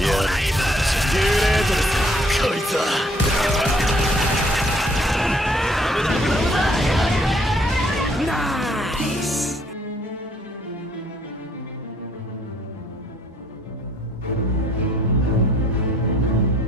デュレートですこいつは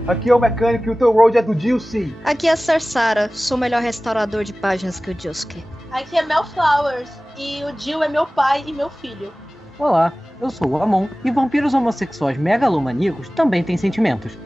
Aqui é o mecânico e o teu road é do Dilce. Aqui é a Sarsara, sou o melhor restaurador de páginas que o Josuke. Aqui é Mel Flowers e o Jill é meu pai e meu filho. Olá, eu sou o Amon e vampiros homossexuais megalomaníacos também têm sentimentos.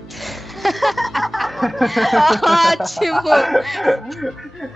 Ótimo!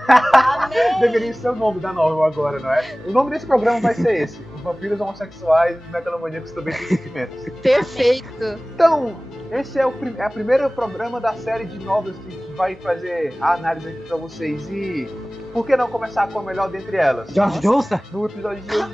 Amém! Deveria ser o nome da novela agora, não é? O nome desse programa vai ser esse: Os Vampiros Homossexuais e Megalomaníacos também têm sentimentos. Perfeito! Então, esse é o, prim é o primeiro programa da série de novelas que a gente vai fazer a análise aqui pra vocês. E por que não começar com a melhor dentre elas? George Johnson? No episódio de hoje,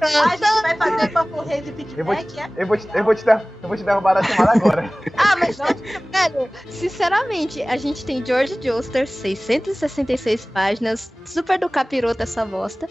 A gente vai fazer papo rei de eu vou, feedback, é? eu, vou te, eu, vou te der- eu vou te derrubar da chamada agora. Ah, mas velho, sinceramente, a gente tem George Joster, 666 páginas, super do capiroto essa bosta.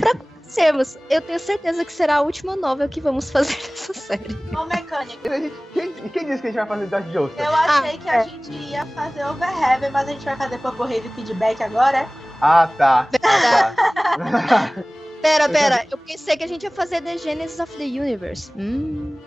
Pra conhecermos, eu tenho certeza que será a última novel que vamos fazer dessa série. Ô, mecânico. E a gente- quem, quem disse que a gente vai fazer George Joestar? Eu achei que é. a gente ia fazer Overheaven, mas a gente vai fazer papo rei de feedback agora, é? Ah, tá. Ah, tá. Pera, pera, eu pensei que a gente ia fazer The Genesis of the Universe. Hum.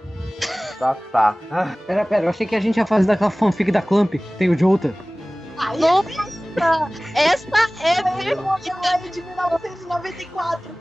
tá, tá. Ah, Pera, pera, eu achei que a gente ia fazer daquela fanfic da Clamp, tem o Jota. Aí, Nossa! Essa é aí de 1994.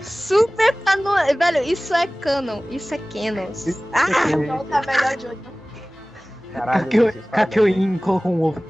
Super canon. Velho, isso é canon. Isso é canon. Ah! Então tá melhor de hoje. Caralho. Kakyoin colocou um ovo.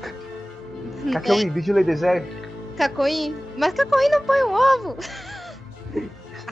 Kakyoin, Vigilei Deserto. Cacoim? Mas Cacoim não põe um ovo.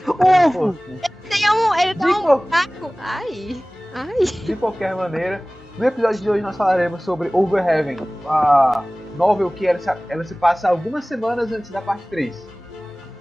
Ovo! Tem um, ele De, um qual- buraco. Ai. Ai. de qualquer maneira, no episódio de hoje nós falaremos sobre Overheaven, a novel que ela se, ela se passa algumas semanas antes da parte 3.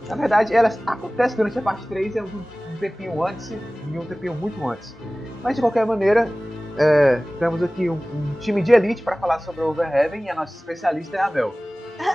Na verdade, ela acontece durante a parte 3 é um, um tempinho antes e um tempinho muito antes. Mas de qualquer maneira, é, temos aqui um, um time de elite para falar sobre Overheaven e a nossa especialista é a Mel.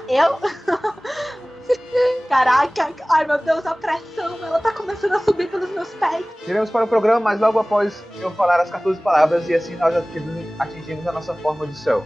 Eu? Caraca, ai meu Deus, a pressão, ela tá começando a subir pelos meus pés. Iremos para o programa, mas logo após eu falar as 14 palavras e assim nós atingimos, a nossa forma de céu.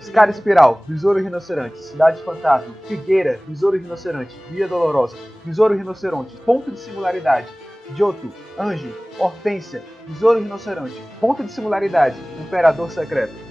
Escara Espiral, Besouro Rinoceronte, Cidade Fantasma, Figueira, Besouro Rinoceronte, Via Dolorosa, Besouro Rinoceronte, Ponto de Singularidade, Joto, Anjo, Hortência, Besouro Rinoceronte, Ponto de Singularidade, Imperador Secreto.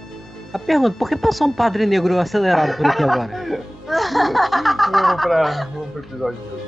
A pergunta, por que passou um padre negro acelerado por aqui agora? vamos para vamos pro episódio de hoje.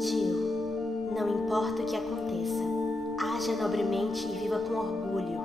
Jill, não importa o que aconteça, haja nobremente e viva com orgulho.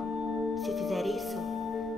Se fizer isso,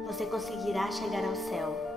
você conseguirá chegar ao céu.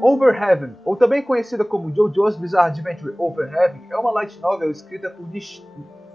Overheaven, ou também conhecida como JoJo's Bizarre Adventure Overheaven, é uma light novel escrita por Nish...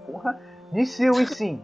Porra? Nishio Isin,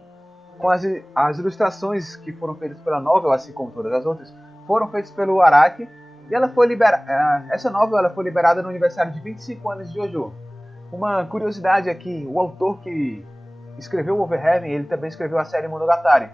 com as, as ilustrações que foram feitas pela novel, assim como todas as outras, foram feitas pelo Araki, e ela foi liberada. Essa novel ela foi liberada no aniversário de 25 anos de JoJo. Uma curiosidade aqui, o autor que escreveu Overheaven, ele também escreveu a série Monogatari.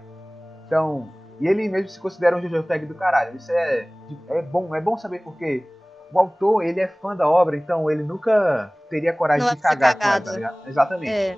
Então, e ele mesmo se considera um JoJo tag do caralho. Isso é, é bom, é bom saber porque o autor, ele é fã da obra, então ele nunca teria coragem Não de cagar com ela, ligado? Exatamente. É.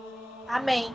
Amém.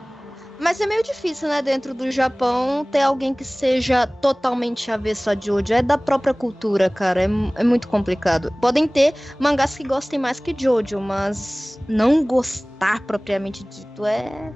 Mas é meio difícil, né, dentro do Japão, ter alguém que seja totalmente avesso a Jojo. É da própria cultura, cara. É, é muito complicado. Podem ter mangás que gostem mais que Jojo, mas não gostar propriamente dito é.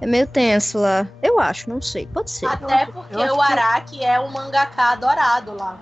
É meio tenso lá. Eu acho, não sei. Pode ser. Até porque o que- Araki é um mangaká adorado lá.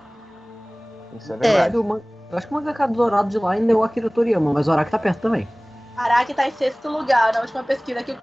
Isso é verdade. Eu, eu acho que o mangaka dourado de lá ainda é o Akira Toriyama, mas o Araki tá perto também. Araki tá em sexto lugar na última pesquisa que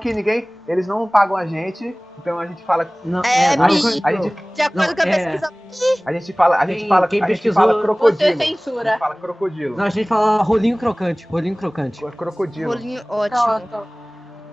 Que ninguém, eles não pagam a gente, então a gente fala, Não, É, não, bicho. a gente, De acordo Não, com a é- pesquisa. a gente fala, a gente Quem- fala, quem a gente pesquisou- fala você crocodilo. A censura. gente fala crocodilo. não, a gente fala rolinho crocante, rolinho crocante. Crocodilo. Rolinho ótimo.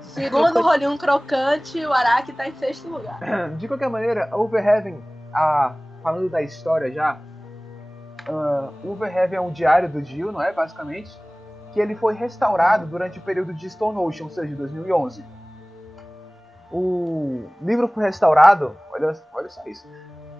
Segundo o rolinho crocante, o Araki tá em sexto lugar. De qualquer maneira, Overheaven, falando da história já, ah, Overheaven é um diário do Jill, não é? Basicamente, que ele foi restaurado durante o período de Stone Ocean, ou seja, 2011. O livro foi restaurado, olha, olha só isso.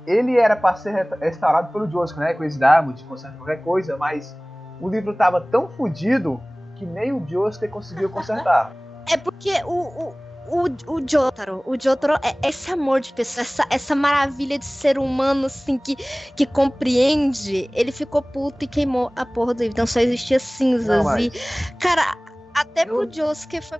ele era para ser re- restaurado pelo Josuke, né? Com esse Diamond, de consertar qualquer coisa, mas o livro tava tão fodido que nem o Josuke conseguiu consertar. É porque o, o, o, o Jotaro, o Jotaro é esse amor de pessoa, essa, essa maravilha de ser humano, assim, que, que compreende. Ele ficou puto e queimou a porra do livro. Então só existia cinzas. Não, mas- E, cara, até Eu- pro Josuke foi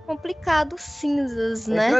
complicado cinzas, né?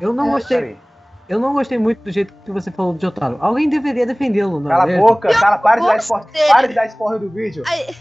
Eu não gostei. Eu não gostei muito do jeito que você falou do Jotaro. Alguém deveria defendê-lo, não Cala é a mesmo? boca, cala, para de dar dele. Para de dar spoiler do vídeo. Ai,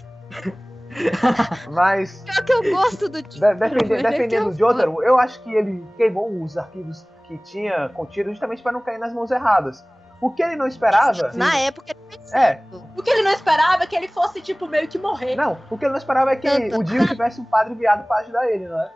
Mas pior que eu gosto do Jotaro. defender- é que defendendo eu o Jotaro, eu acho que ele queimou os arquivos que tinha contido justamente para não cair nas mãos erradas. O que ele não esperava. Na época ele fez É, O que ele não esperava é que ele fosse, tipo, meio que morrer. não, o que ele não esperava é que Tanto. o Dio tivesse um padre viado pra ajudar ele, não é?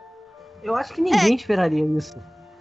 Eu acho que ninguém esperaria isso.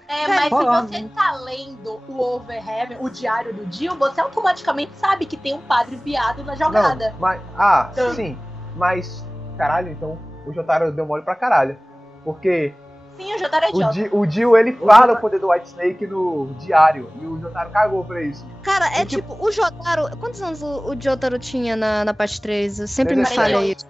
É, mas se você tá lendo o Overheaven, o diário do Jill, você automaticamente sabe que tem um padre viado na jogada. Não, mas. Ah, Então- sim. Mas. Caralho, então o Jotaro deu mole pra caralho. Porque Sim, o Jotaro é o, idiota. Di, o Dio ele fala o poder do White Snake no diário. E o Jotaro cagou pra isso. Cara, é tipo- tipo, o Jotaro. Quantos anos o, o Jotaro tinha na, na parte 3? Eu sempre me 17. falha isso.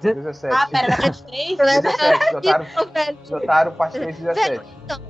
17. Ah, pera, na parte 3? 17. Jotaro, velho, Jotaro parte 3, 17. Então,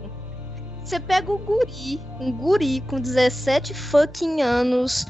você pega o guri, um guri com 17 fucking anos.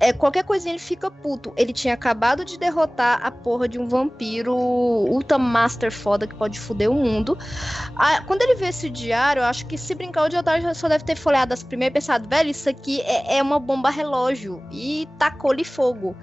É, qualquer coisinha ele fica puto. Ele tinha acabado de derrotar a porra de um vampiro ultra master foda que pode foder o mundo. Ah, quando ele vê esse diário, eu acho que se brincar, o Jotaro já só deve ter folhado as primeiras e pensado, velho, isso aqui é, é uma bomba relógio. E tacou-lhe fogo.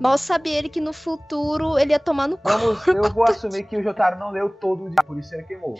Mal sabia ele que no futuro ele ia tomar no cu. Vamos, eu vou assumir que o Jotaro não leu todo o diário, por isso ele queimou.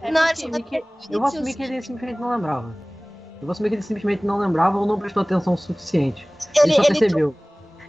É Não, possível. ele só deve ter Eu vou assumir que ele simplesmente não lembrava. Eu vou assumir que ele simplesmente não lembrava ou não prestou atenção o suficiente. Ele, Ele, só ele, percebeu.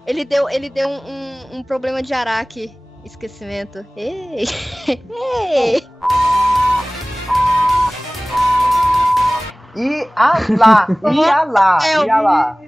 Ele deu, ele deu um, um- problema de araque. Esquecimento. Ei! Ei! E a lá, e a lá, É, e a lá.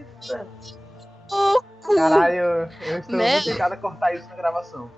Caralho, eu, estou Né? muito tentado a cortar isso na gravação.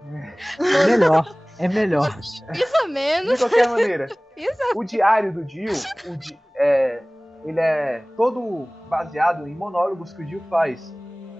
É melhor. É melhor. Pisa menos. De qualquer maneira, Isso. o diário do Dio, o Di- é, ele é todo baseado em monólogos que o Dio faz.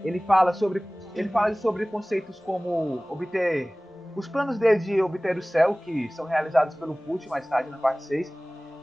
Ele fala sobre, ele fala sobre conceitos como obter os planos dele de obter o céu, que são realizados pelo Put mais tarde na parte 6.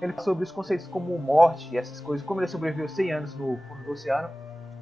Ele fala sobre os conceitos como morte e essas coisas, como ele sobreviveu 100 anos no fundo do oceano.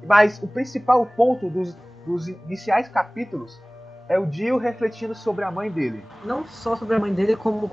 Mas o principal ponto dos, dos iniciais capítulos é o Dio refletindo sobre a mãe dele. Não só sobre a mãe dele, como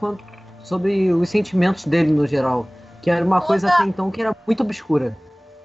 sobre os sentimentos dele no geral. Que era uma Toda- coisa até então que era muito obscura.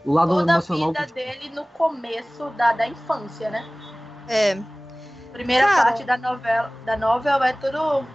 O lado Toda a emocional. vida dele no começo da, da infância, né? É. Primeira Cara. parte da novela, da novela é tudo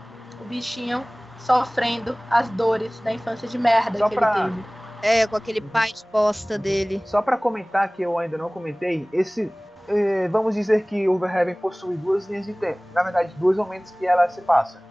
o bichinho sofrendo as dores da infância de merda Só que pra- ele teve. É, com aquele pai de bosta dele. Só para comentar que eu ainda não comentei, esse eh, vamos dizer que Overheaven possui duas linhas de tempo. Na verdade, dois momentos que ela se passa.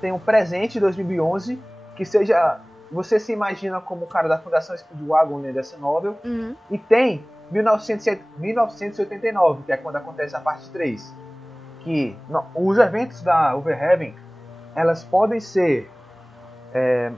Tem o presente 2011, que seja você se imagina como o cara da Fundação Speedwagon né, dessa novel, Uhum. e tem 1900 1989, que é quando acontece a parte 3. Que não, os eventos da Overheaven, elas podem ser é,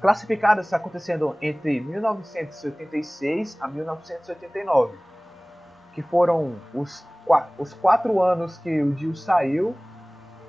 classificadas acontecendo entre 1986 a 1989. Que foram os, os quatro anos que o Dio saiu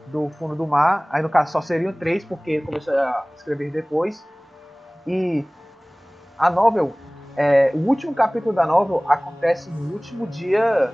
do fundo do mar. Aí no caso só seriam três, porque ele começou a escrever depois. E a novel é, o último capítulo da novel acontece no último dia,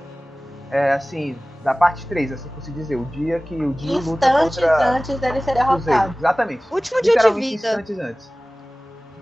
é, assim, da parte 3, assim por se dizer, o dia que o Dio luta Instantes contra antes dele ser derrotado. Exatamente. Último dia de vida. instantes antes.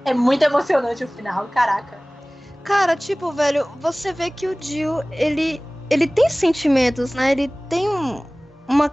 É muito emocionante o final, caraca. Cara, tipo, velho, você vê que o Dio, ele, ele tem sentimentos, né? Ele tem um, uma.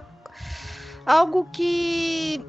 algo que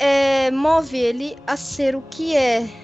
é, move ele a ser o que é.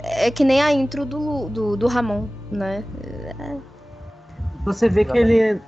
É que nem a intro do, do, do Ramon, né? Você vê que ele.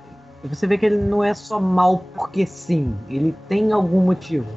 Você vê que ele não é só mal porque sim. Ele tem algum motivo.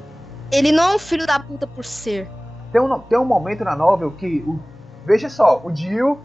Ele não é um filho da puta por ser. Tem um, tem um momento na novel que, o, veja só, o Dio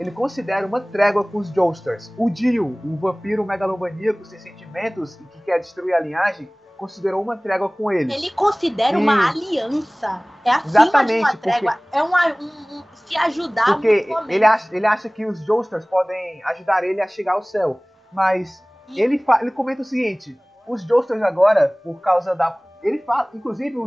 ele considera uma trégua com os Joesters. O Dio, o vampiro megalomaníaco sem sentimentos e que quer destruir a linhagem, considerou uma trégua com eles. Ele considera E- uma aliança. É acima de Exatamente, uma porque- trégua. É uma, um, um- se ajudar Porque mutuamente. ele acha, ele acha que os Joestars podem ajudar ele a chegar ao céu. Mas E- ele, fa- ele comenta o seguinte: os Joestars agora, por causa da. Ele fala, inclusive o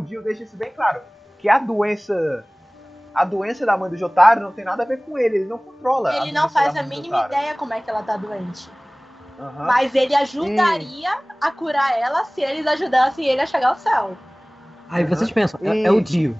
Dio deixa isso bem claro: que a doença. A doença da mãe do Jotaro não tem nada a ver com ele, ele não controla. Ele não faz a mínima ideia como é que ela tá doente. Aham. Mas ele ajudaria a curar ela se eles ajudassem ele a chegar ao céu. Aí vocês pensam, é, E- é o Dio.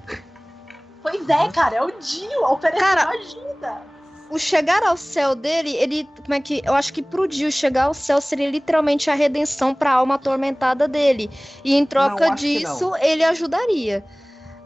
Pois é, cara, é o Dio oferecendo Cara, ajuda. O chegar ao céu dele, ele. Como é que. Eu acho que pro Dio chegar ao céu seria literalmente a redenção pra alma atormentada dele. E em troca Não, disso, ele ajudaria.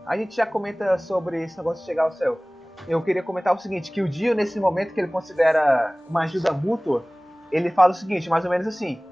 A gente já comenta sobre esse negócio de chegar ao céu. Eu queria comentar o seguinte, que o Dio, nesse momento que ele considera uma ajuda mútua, ele fala o seguinte, mais ou menos assim.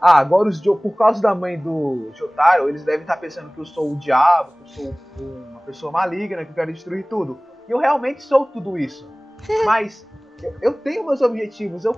Ah, agora os por causa da mãe do Jotaro, eles devem estar pensando que eu sou o diabo, que eu sou uma pessoa maligna, que eu quero destruir tudo. E eu realmente sou tudo isso. Mas eu, eu tenho meus objetivos, eu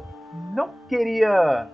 não queria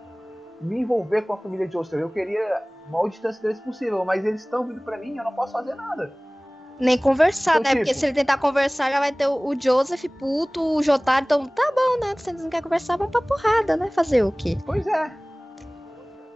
me envolver com a família Joestar, eu queria maior distância deles possível, mas eles estão vindo pra mim e eu não posso fazer nada. Nem conversar, Então, né? Porque tipo- se ele tentar conversar, já vai ter o, Joseph puto, o Jotaro. Então, tá bom, né? Se eles não querem conversar, vamos pra porrada, né? Fazer o quê? Pois é.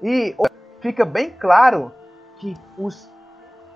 E fica bem claro que os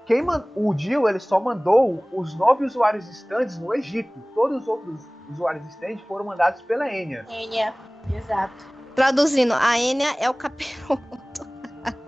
quem man- o Dio ele só mandou os nove usuários stands no Egito. Todos os outros usuários stands foram mandados pela Enya. Enya, exato. Traduzindo, a Enya é o capiroto.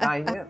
A Enya,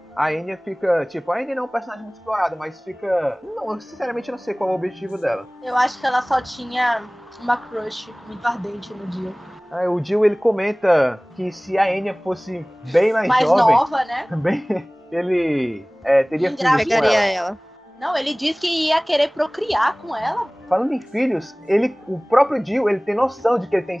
a Enya fica tipo, a Enya não é um personagem muito explorado, mas fica, não, eu sinceramente não sei qual é o objetivo dela. Eu acho que ela só tinha uma crush muito ardente no Dio. Aí o Dio ele comenta que se a Enya fosse bem mais, Mais jovem, nova, né? também ele é, teria filhos com ela. Pegaria ela. Não, ele disse que ia querer procriar com ela. Falando em filhos, ele, o próprio Dio, ele tem noção de que ele tem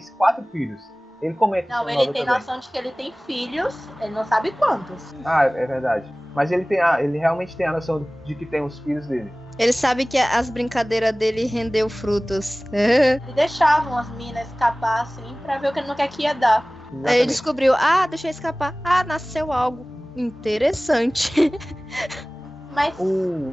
quatro filhos. Ele comenta Não, ele tem também. noção de que ele tem filhos, ele não sabe quantos. Ah, é verdade. Mas ele tem a, ele realmente tem a noção de que tem os filhos dele. Ele sabe que as brincadeiras dele rendeu frutos. Ele deixava as minas escapar assim pra ver o que ele não quer que ia dar. Aí ele Exatamente. descobriu, ah, deixa eu escapar. Ah, nasceu algo interessante. Mas O,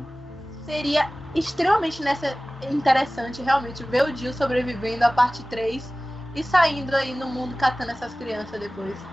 seria extremamente nessa... interessante realmente ver o Jill sobrevivendo a parte 3 e saindo aí no mundo catando essas crianças depois.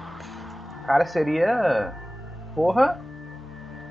cara seria. Porra.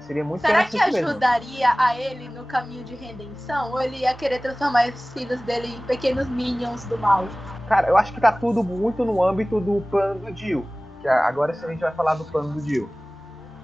Seria muito Será que interessante mesmo. ajudaria a ele no caminho de redenção? Ou ele ia querer transformar os filhos dele em pequenos minions do mal? Cara, eu acho que tá tudo muito no âmbito do plano do Dio. Que agora sim a gente vai falar do plano do Dio.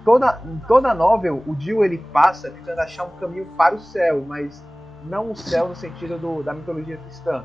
Toda, toda novel, o Dio ele passa tentando achar um caminho para o céu, mas não o céu no sentido do- da mitologia cristã.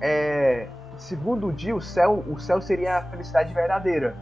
É, segundo o Dio, o céu, o céu seria a felicidade verdadeira.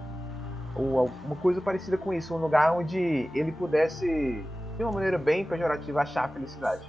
Ou uma coisa parecida com isso, um lugar onde ele pudesse, de uma maneira bem pejorativa, achar a felicidade.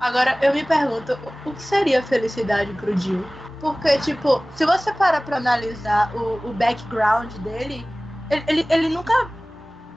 Agora, eu me pergunto, o que seria felicidade pro Jill? Porque, tipo, se você parar pra analisar o, o background dele, ele, ele, ele nunca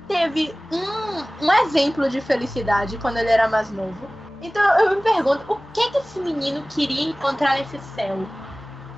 teve um, um exemplo de felicidade quando ele era mais novo. Então, eu me pergunto, o que que esse menino queria encontrar nesse céu?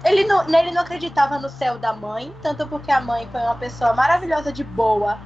Ele não, ele não acreditava no céu da mãe, tanto porque a mãe foi uma pessoa maravilhosa de boa,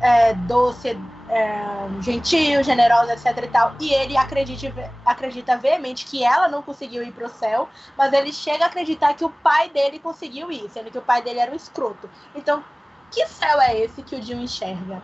é, doce, é, gentil, generosa, etc e tal. E ele acredita, acredita veemente que ela não conseguiu ir pro céu, mas ele chega a acreditar que o pai dele conseguiu ir, sendo que o pai dele era um escroto. Então, que céu é esse que o Jill enxerga?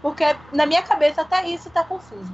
Porque na minha cabeça até isso tá confuso.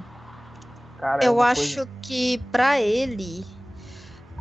Cara, é Eu acho coisa- que pra ele,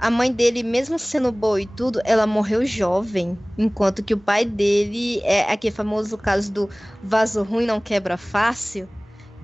a mãe dele, mesmo sendo boa e tudo, ela morreu jovem. Enquanto que o pai dele é aquele famoso caso do vaso ruim não quebra fácil.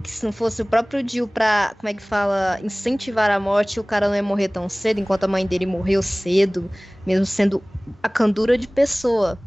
Que se não fosse o próprio Dio pra, como é que fala, incentivar a morte, o cara não ia morrer tão cedo, enquanto a mãe dele morreu cedo, mesmo sendo a candura de pessoa.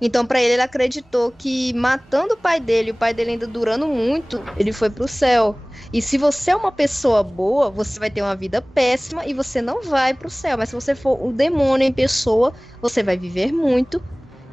Então, pra ele, ele acreditou que matando o pai dele, o pai dele ainda durando muito, ele foi pro céu. E se você é uma pessoa boa, você vai ter uma vida péssima e você não vai pro céu. Mas se você for o demônio em pessoa, você vai viver muito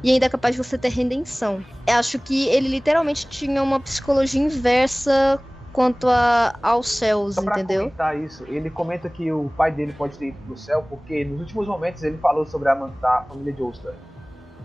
e ainda é capaz de você ter redenção. Eu acho que ele literalmente tinha uma psicologia inversa quanto a, aos céus, Só pra entendeu? comentar isso, ele comenta que o pai dele pode ter ido pro céu porque nos últimos momentos ele falou sobre a, família de Ulster.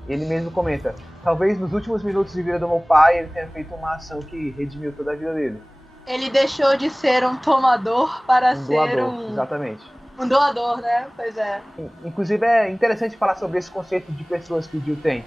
ele mesmo comenta: talvez nos últimos minutos de vida do meu pai ele tenha feito uma ação que redimiu toda a vida dele. Ele deixou de ser um tomador para Um ser doador, um, exatamente. um doador, né? Pois é. Inclusive é interessante falar sobre esse conceito de pessoas que o Dio tem.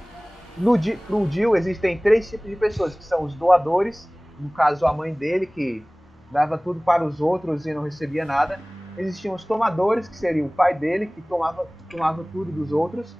No pro Dio existem três tipos de pessoas, que são os doadores, no caso a mãe dele, que dava tudo para os outros e não recebia nada. Existiam os tomadores, que seria o pai dele, que tomava, tomava tudo dos outros.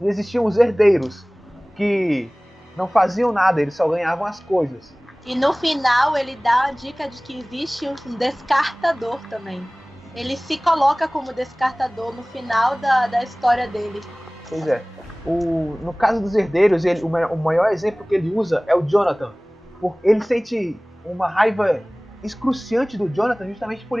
E existiam os herdeiros, que não faziam nada, eles só ganhavam as coisas. E no final ele dá a dica de que existe um descartador também. Ele se coloca como descartador no final da, da história dele. Pois é. O, no caso dos herdeiros, ele, o, o maior exemplo que ele usa é o Jonathan. Por, ele sente uma raiva excruciante do Jonathan justamente por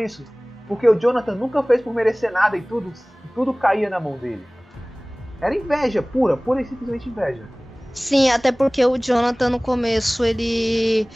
isso. Porque o Jonathan nunca fez por merecer nada e tudo, tudo caía na mão dele. Era inveja pura, pura e simplesmente inveja. Sim, até porque o Jonathan no começo ele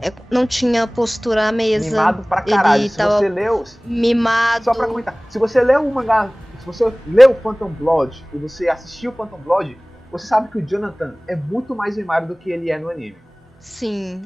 é, não tinha postura à mesa. Mimado pra caralho. Ele Se você leu. mimado. Só pra comentar. Se você leu o mangá. Se você leu Phantom Blood e você assistiu Phantom Blood, você sabe que o Jonathan é muito mais mimado do que ele é no anime. Sim.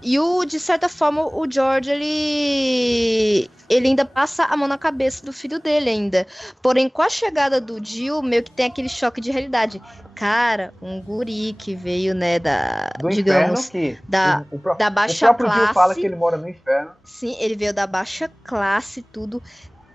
E o, de certa forma, o George, ele. Ele ainda passa a mão na cabeça do filho dele ainda. Porém, com a chegada do Jill, meio que tem aquele choque de realidade. Cara, um guri que veio, né, da. Do digamos, da- o, o da o baixa próprio Dio classe. fala que ele mora no inferno. Sim, ele veio da baixa classe, tudo.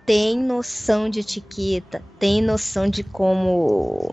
Tem noção de etiqueta, tem noção de como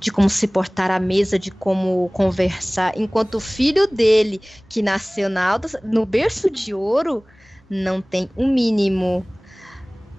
de como se portar à mesa, de como conversar, enquanto o filho dele, que nasceu na alta, no berço de ouro, não tem um mínimo.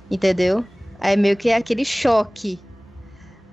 Entendeu? Aí meio que é aquele choque.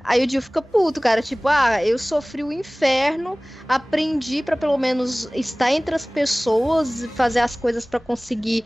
Aí o Dio fica puto, cara, tipo, ah, eu sofri o inferno, aprendi pra pelo menos estar entre as pessoas, fazer as coisas pra conseguir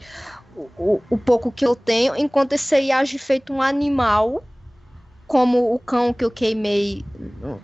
o, o, pouco que eu tenho, enquanto esse aí age feito um animal, como o cão que eu queimei.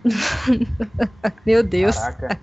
Meu Deus. Caraca.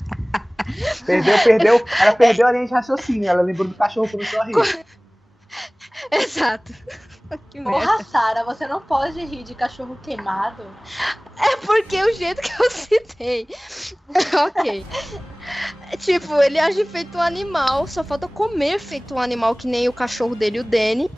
Perdeu, perdeu. Ela perdeu a linha de raciocínio. Ela lembrou do cachorro começou a rir. Exato. que. Porra, Sara, você não pode rir de cachorro queimado. É porque o jeito que eu citei. ok. Tipo, ele age feito um animal, só falta comer feito um animal que nem o cachorro dele, o Danny.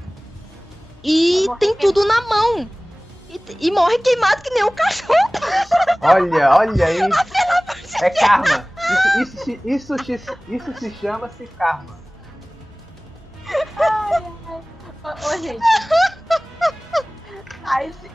E tem tudo na mão. E, e morre queimado que nem o cachorro. Olha, olha aí. É karma. Isso, isso, se- isso, se- isso se chama-se karma. Ô, ô, gente. Aí se,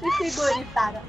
se segure, Sara.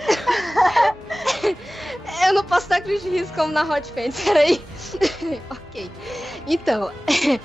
Eu não posso dar crise de risco como na Hot Fence, peraí. ok. Então,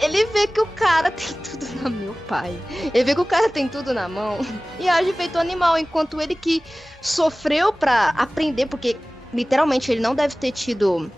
ele vê que o cara tem tudo na meu pai. Ele vê que o cara tem tudo na mão e age feito animal, enquanto ele que sofreu pra aprender, porque literalmente ele não deve ter tido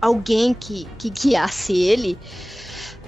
alguém que, que guiasse ele.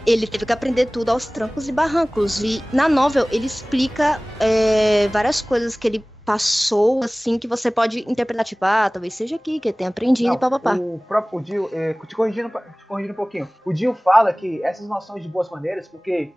Ele teve que aprender tudo aos trancos e barrancos. E na novel ele explica é, várias coisas que ele passou, assim, que você pode interpretar, tipo, ah, talvez seja aqui que ele tenha aprendido Não, e papapá. o próprio Dio, é, te, corrigindo, te corrigindo um pouquinho. O Dio fala que essas noções de boas maneiras, porque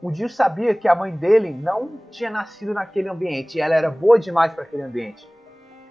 o Dio sabia que a mãe dele não tinha nascido naquele ambiente. E ela era boa demais para aquele ambiente.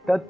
Tanto,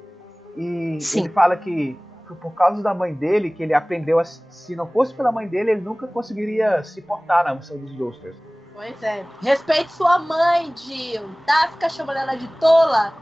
e Sim. ele fala que por causa da mãe dele que ele aprendeu a. Se não fosse pela mãe dele, ele nunca conseguiria se portar na missão dos Joesters. Pois é. Respeite sua mãe, Jill. Tá? Fica chamando ela de tola.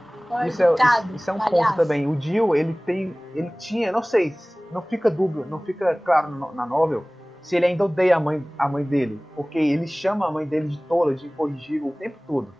Isso é, isso, isso é um palhaço. ponto também. O Dio, ele tem. Ele tinha, não sei, não fica dúbio, não fica claro no- na novel se ele ainda odeia a mãe, a mãe dele. Porque ele chama a mãe dele de tola, de incorrigível o tempo todo.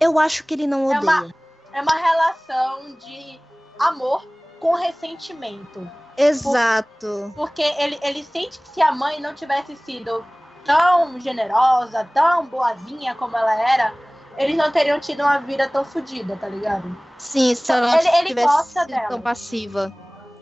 Eu acho que ele não É odeia. uma- É uma relação de amor com ressentimento. Exato. Porque ele, ele sente que se a mãe não tivesse sido tão generosa, tão boazinha como ela era, eles não teriam tido uma vida tão fodida, tá ligado? Sim, se ela não Ele- ele tivesse gosta sido dela. tão passiva.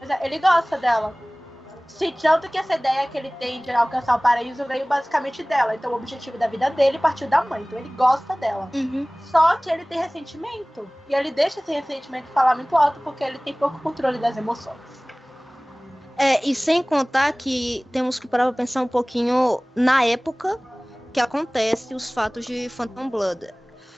É, ele gosta dela. Se tanto que essa ideia que ele tem de alcançar o paraíso veio basicamente dela. Então o objetivo da vida dele partiu da mãe. Então ele gosta dela. Uhum. Só que ele tem ressentimento. E ele deixa esse ressentimento falar muito alto porque ele tem pouco controle das emoções. É, e sem contar que temos que parar pra pensar um pouquinho na época que acontece os fatos de Phantom Blood.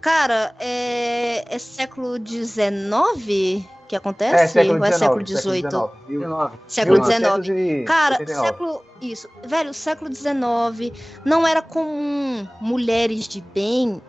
Cara, é, é século XIX? Que acontece? É, século ou é século XVIII? século XIX, viu? 19. Século 1889. XIX. Cara, século. Isso. Velho, século XIX não era comum mulheres de bem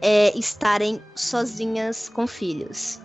é, estarem sozinhas com filhos.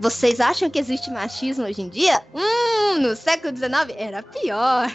Vocês acham que existe machismo hoje em dia? Hum, no século XIX era pior.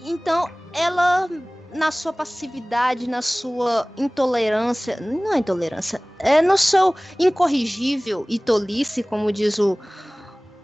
Então, ela, na sua passividade, na sua intolerância, não é intolerância, é no seu incorrigível e tolice, como diz o,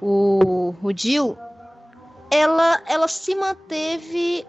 o, o Jill, ela, ela se manteve,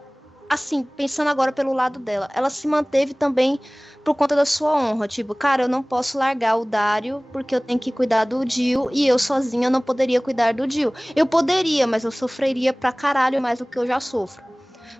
assim, pensando agora pelo lado dela, ela se manteve também por conta da sua honra. Tipo, cara, eu não posso largar o Dario porque eu tenho que cuidar do Jill e eu sozinha não poderia cuidar do Jill. Eu poderia, mas eu sofreria pra caralho mais do que eu já sofro.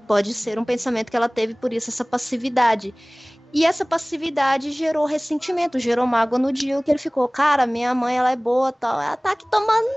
Pode ser um pensamento que ela teve, por isso essa passividade. E essa passividade gerou ressentimento, gerou mágoa no Jill, que ele ficou, cara, minha mãe ela é boa tal. Ela tá aqui tomando.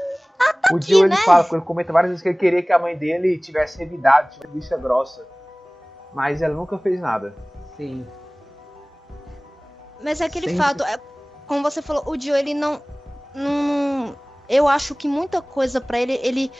O Dio ele né? fala, ele comenta várias vezes que ele queria que a mãe dele tivesse revidado, tivesse vista grossa. Mas ela nunca fez nada. Sim. Mas é aquele Sempre. fato, é, como você falou, o Dio, ele não, não. Eu acho que muita coisa pra ele, ele,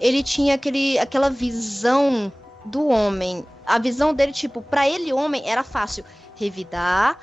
ele tinha aquele, aquela visão do homem. A visão dele, tipo, pra ele, homem, era fácil revidar,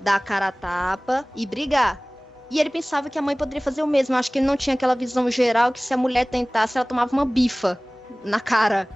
dar a cara a tapa e brigar. E ele pensava que a mãe poderia fazer o mesmo. Eu acho que ele não tinha aquela visão geral que se a mulher tentasse, ela tomava uma bifa na cara.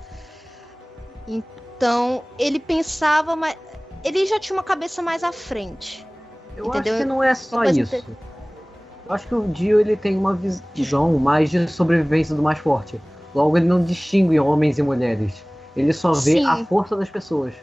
Então, ele pensava, mas ele já tinha uma cabeça mais à frente. Eu Entendeu? acho que não é só isso. Eu acho que o Dio ele tem uma visão mais de sobrevivência do mais forte. Logo, ele não distingue homens e mulheres. Ele só vê Sim. a força das pessoas.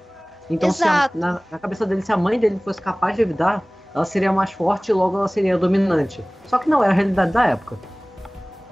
Então, se a- na, na cabeça dele, se a mãe dele fosse capaz de evitar, ela seria mais forte e logo ela seria dominante. Só que não era a realidade da época.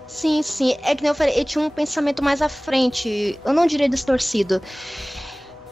Sim, sim. É que nem eu falei, ele tinha um pensamento mais à frente. Eu não diria distorcido.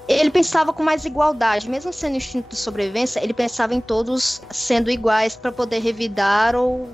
Ele pensava com mais igualdade, mesmo sendo instinto de sobrevivência, ele pensava em todos sendo iguais para poder revidar ou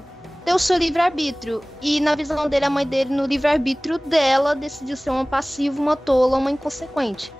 deu seu livre-arbítrio. E na visão dele, a mãe dele, no livre-arbítrio dela, decidiu ser uma passiva, uma tola, uma inconsequente.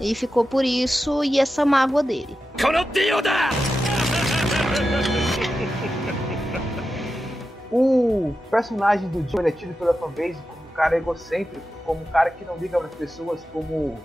E ficou por isso e essa mágoa dele. o personagem do Joe é tido pela fanbase como um cara egocêntrico, como um cara que não liga para as pessoas, como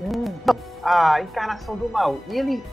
um, a encarnação do mal. E ele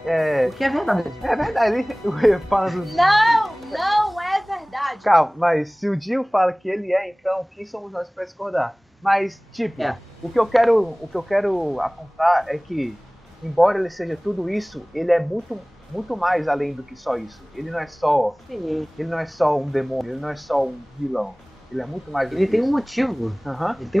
é, O que é verdade. é verdade, ele falando. Não, não é verdade. Calma, mas se o Dio fala que ele é, então quem somos nós para discordar? Mas, tipo, É. o, que eu quero, o que eu quero apontar é que, embora ele seja tudo isso, ele é muito, muito mais além do que só isso. Ele não é só, Sim. ele não é só um demônio, ele não é só um vilão. Ele é muito mais do Ele que tem um isso. motivo. Aham. Ele tem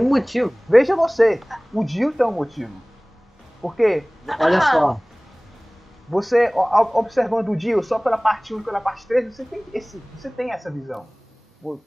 um motivo. Veja você, o Dio tem um motivo. Porque Olha só. Você, observando o Dio só pela parte 1 e pela parte 3, você tem, esse, você tem essa visão.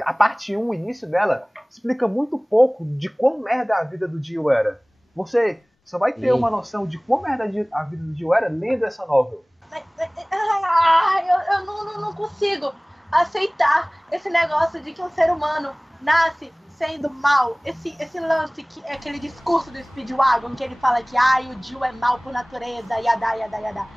A parte 1, o início dela, explica muito pouco de quão merda a vida do Dio era. Você só vai ter Sim. uma noção de quão merda a vida do Dio era lendo essa novel. Ah, eu, eu não, não, não consigo aceitar esse negócio de que um ser humano nasce sendo mal. Esse, esse lance, que é aquele discurso do Speedwagon, que ele fala que ai, o Jill é mal por natureza, yada, yada, yada.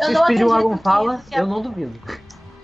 Eu Se não o Speedwagon fala, eu não duvido.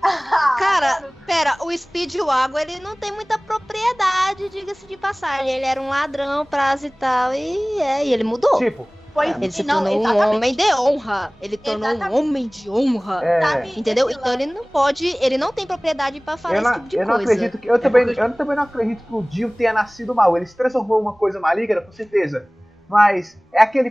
Ah, Cara, pera, o Speedwagon, ele não tem muita propriedade, diga-se de passagem. Ele era um ladrão, prazo e tal, e é, e ele mudou. Tipo, pois Ele se não, tornou um exatamente. homem de honra. Ele tornou Exatamente. um homem de honra. é, Sabe Entendeu? Então ele não pode, ele não tem propriedade pra falar eu, esse não, tipo de eu não coisa. acredito que. Eu, também, porque- eu também não acredito que o Dio tenha nascido mal. Ele se transformou em uma coisa maligna, com certeza. Mas é aquele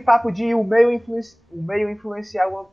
papo de o meio, influenci, o meio influenciar o,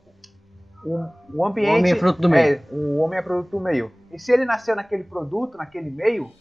o, o ambiente. O homem é fruto do meio. É, o homem é produto do meio. E se ele nasceu naquele produto, naquele meio,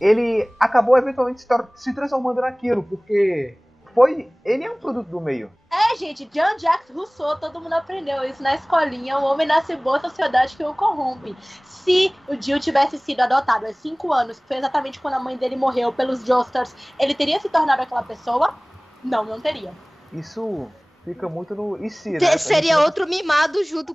ele acabou eventualmente se transformando naquilo, porque foi. Ele é um produto do meio. É, gente, Jean Jacques Rousseau, todo mundo aprendeu isso na escolinha. O homem nasce boa sociedade que o corrompe. Se o Jill tivesse sido adotado há cinco anos, que foi exatamente quando a mãe dele morreu pelos Josters, ele teria se tornado aquela pessoa? Não, não teria. Isso fica muito no. E se, né? Gente Seria outro mimado junto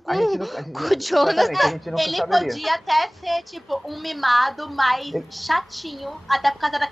com A gente nunca- a gente- com o Jonas. Ele saberia. podia até ser, tipo, um mimado mais Ele- chatinho, até por causa da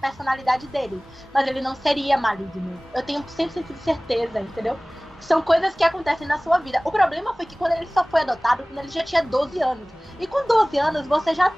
personalidade dele. Mas ele não seria maligno. Eu tenho 100% de certeza, entendeu? São coisas que acontecem na sua vida. O problema foi que quando ele só foi adotado, quando ele já tinha 12 anos. E com 12 anos, você já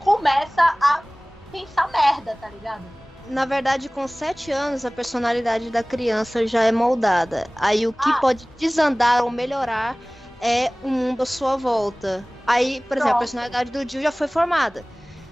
começa a pensar merda, tá ligado? Na verdade, com 7 anos, a personalidade da criança já é moldada. Aí o que Ah. pode desandar ou melhorar é o mundo à sua volta. Aí, por exemplo, a personalidade do Jill já foi formada.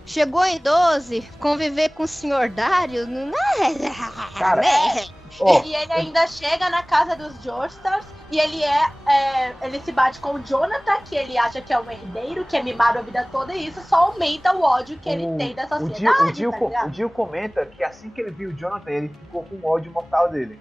Chegou em 12, conviver com o Sr. Dario, não é. Cara, né? Ó, E ele ainda chega na casa dos Joestars e ele é, é, Ele se bate com o Jonathan, que ele acha que é um herdeiro, que é mimado a vida toda, e isso só aumenta o ódio que ele o- tem da sociedade. o, Jill, tá o Jill comenta que assim que ele viu o Jonathan, ele ficou com ódio mortal dele.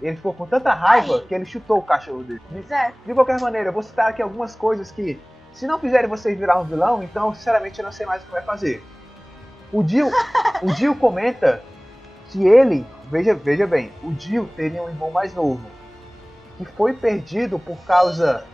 Ele ficou com tanta raiva Aí. que ele chutou o cachorro dele. É. De qualquer maneira, eu vou citar aqui algumas coisas que, se não fizerem vocês virar um vilão, então, sinceramente, eu não sei mais o que vai fazer. O Jill, o Jill comenta que ele, veja, veja bem, o Jill teria um irmão mais novo, que foi perdido por causa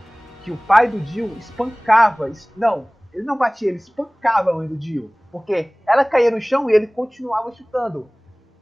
que o pai do Jill espancava, es- não, ele não batia, ele espancava a mãe do Jill, porque ela caía no chão e ele continuava chutando.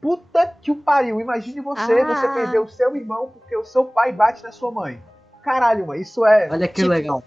Puta que o pariu, imagine você, Ah. você perder o seu irmão porque o seu pai bate na sua mãe. Caralho, mano, isso é. Olha que Tipo, legal.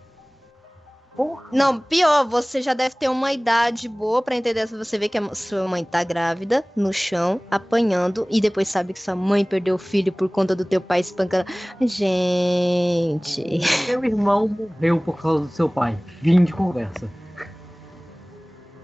Porra. Não, pior, você já deve ter uma idade boa pra entender se você vê que a sua mãe tá grávida, no chão, apanhando, e depois sabe que sua mãe perdeu o filho por conta do teu pai espancando. Gente. Seu irmão morreu por causa do seu pai. Vim de conversa.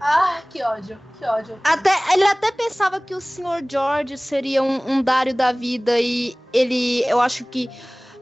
Ah, que ódio, que ódio. Até, ele até pensava que o Sr. George seria um, um Dário da vida e ele, eu acho que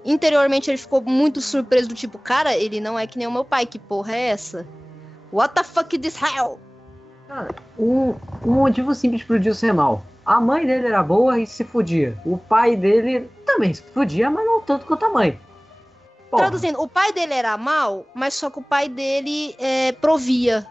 interiormente ele ficou muito surpreso do tipo, cara, ele não é que nem o meu pai, que porra é essa? What the fuck is this hell? Cara, um, um motivo simples pro Jill ser mal. A mãe dele era boa e se fudia. O pai dele também se fudia, mas não tanto quanto a mãe. Porra, Traduzindo, o pai dele era mal, mas só que o pai dele é, provia,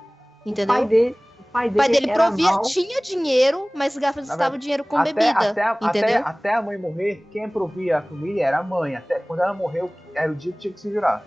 o entendeu? pai dele, o pai O dele, pai dele era provia, mal. tinha dinheiro, mas gastava o dinheiro com até, bebida, até, a- até, entendeu? até a mãe morrer, quem provia a família era a mãe. Até quando ela morreu, era o dia que tinha que se virar.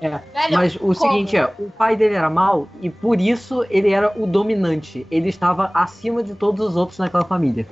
Velho, Mas o como? seguinte é, o pai dele era mal e por isso ele era o dominante. Ele estava acima de todos os outros naquela família.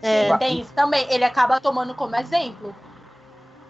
É, Tem isso também. Ele acaba tomando como exemplo.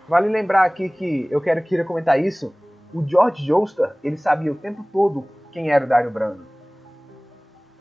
Vale lembrar aqui que eu quero queria comentar isso. O George Joestar, ele sabia o tempo todo quem era o Dario Brando.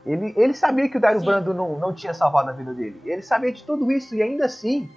Ele, ele sabia que o Dario Sim. Brando não, não tinha salvado a vida dele. Ele sabia de tudo isso e ainda assim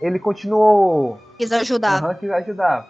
ele continuou quis ajudar. aham, quis ajudar.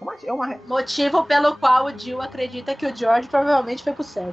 É uma- É uma, Motivo pelo qual o Jill acredita que o George provavelmente foi pro céu.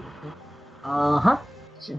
Aham.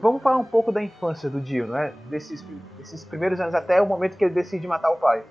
Vamos falar um pouco da infância do Dio, não é? Desses, desses primeiros anos até o momento que ele decide matar o pai.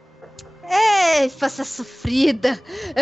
É, infância sofrida.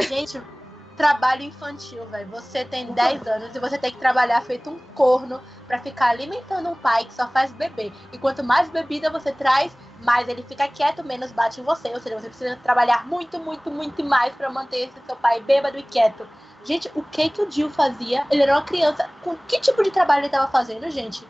Gente, trabalho infantil, velho. Você tem 10 anos e você tem que trabalhar feito um corno pra ficar alimentando um pai que só faz beber. E quanto mais bebida você traz, mais ele fica quieto, menos bate em você. Ou seja, você precisa trabalhar muito, muito, muito mais pra manter esse seu pai bêbado e quieto. Gente, o que que o Jill fazia? Ele era uma criança. Com que tipo de trabalho ele tava fazendo, gente?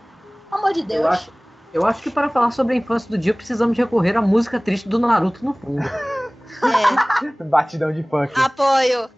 Pelo amor de Deus. Eu acho, eu acho que para falar sobre a infância do Jill precisamos recorrer à música triste do Naruto no fundo. É, Batidão de funk. apoio.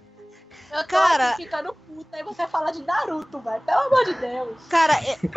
Eu tô cara- ficando puta e você fala de Naruto, velho. Pelo amor de Deus. Cara,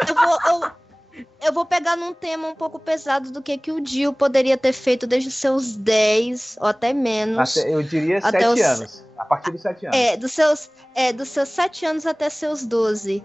eu vou, eu, eu vou pegar num tema um pouco pesado do que, que o Jill poderia ter feito desde os seus 10 ou até menos. Até- eu diria Até 7 os- anos. A partir dos 7 anos. É, dos seus, é, dos seus 7 anos até seus 12.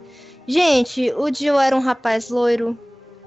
Gente, o Jill era um rapaz loiro,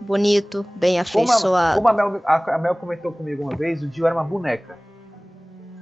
bonito, bem Como, a, afeiçoado. como a, Mel, a, a Mel comentou comigo uma vez, o Dio era uma boneca.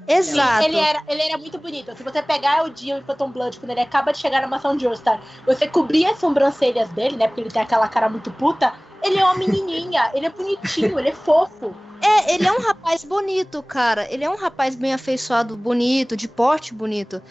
Exato. Ele era, ele era muito bonito. Se você pegar o Dio e Phantom Blood quando ele acaba de chegar na mansão de Joestar, você cobrir as sobrancelhas dele, né? Porque ele tem aquela cara muito puta. Ele é uma menininha, ele é bonitinho, ele é fofo. É, ele é um rapaz bonito, cara. Ele é um rapaz bem afeiçoado, bonito, de porte bonito.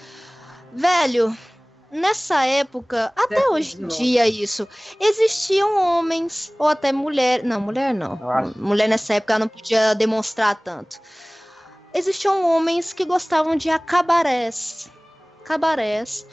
Velho, nessa época, até Século hoje em dia isso, existiam homens, ou até mulher. Não, mulher não. Mulher nessa época não podia demonstrar tanto. Existiam homens que gostavam de cabarés. Cabarés.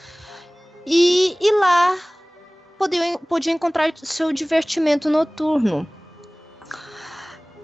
E, e lá podiam, podiam encontrar seu divertimento noturno.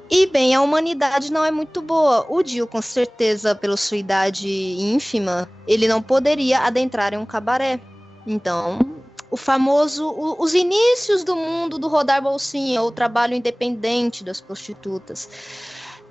E bem, a humanidade não é muito boa. O Dio, com certeza, pela sua idade ínfima, ele não poderia adentrar em um cabaré. Então, o famoso. o- os inícios do mundo do rodar bolsinha, o trabalho independente das prostitutas.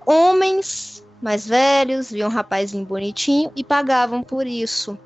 Homens mais velhos viam um rapazinho bonitinho e pagavam por isso.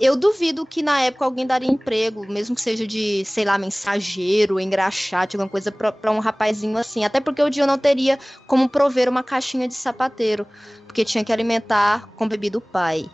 eu duvido que na época alguém daria emprego, mesmo que seja de, sei lá, mensageiro, engraxate, alguma coisa pra, pra um rapazinho assim. Até porque o Dio não teria como prover uma caixinha de sapateiro, porque tinha que alimentar com bebida o pai.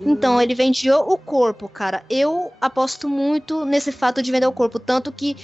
Então, ele vendia o corpo, cara. Eu aposto muito nesse fato de vender o corpo. Tanto que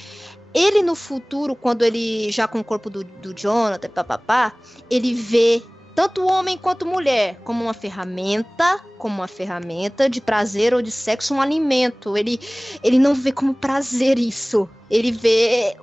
ele no futuro, quando ele já com o corpo do, do Jonathan, papapá, ele vê tanto homem quanto mulher como uma ferramenta, como uma ferramenta de prazer ou de sexo, um alimento. Ele, ele não vê como prazer isso. Ele vê.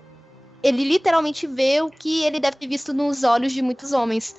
Ele literalmente vê o que ele deve ter visto nos olhos de muitos homens.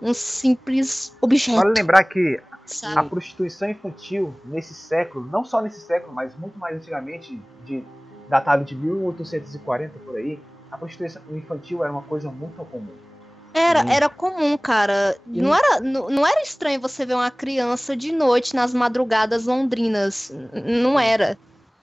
Um simples objeto. Vale lembrar que sabe? a prostituição infantil nesse século, não só nesse século, mas muito mais antigamente, de, datado de 1840 por aí, a prostituição infantil era uma coisa muito comum. Era, Sim. era comum, cara. Não era, não, não era estranho você ver uma criança de noite nas madrugadas londrinas. Não era.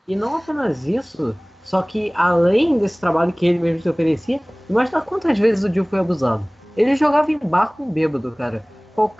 E não apenas isso, só que além desse trabalho que ele mesmo se oferecia, imagina quantas vezes o Dio foi abusado. Ele jogava em bar com bêbado, cara.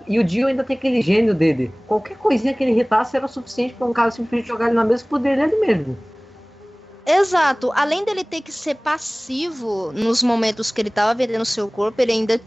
E o Dio ainda tem aquele gênio dele. Qualquer coisinha que ele irritasse era o suficiente pra um cara simplesmente jogar ele na mesa e poder ele mesmo. Exato. Além dele ter que ser passivo nos momentos que ele tava vendendo seu corpo, ele ainda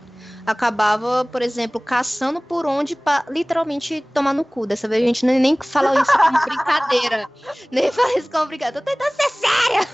acabava, por exemplo, caçando por onde pra literalmente tomar no cu. Dessa vez a gente nem, nem fala isso como brincadeira. Nem fala isso como brincadeira. Tô tentando ser séria.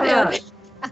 Meu.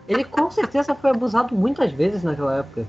Ele com certeza foi abusado muitas vezes naquela época.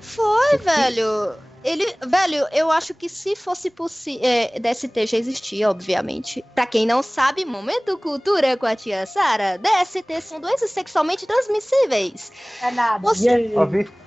Foi, velho. Ele, velho, eu acho que se fosse possível. É, DST já existia, obviamente. Pra quem não sabe, momento cultura com a tia Sara. DST são doenças sexualmente transmissíveis. É nada. Você- Ó,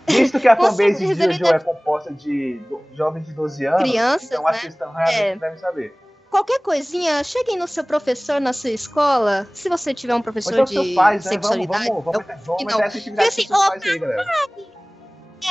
Visto que a fanbase de Jojo é composta de jovens de 12 anos, Crianças, então acho né? que eles estão realmente É. devem saber. Qualquer coisinha, cheguem no seu professor na sua escola. Se você tiver um professor então de pais, né? Vamos, sexualidade. vamos, vamos, eu- vamos não. meter essa atividade Assim, com seus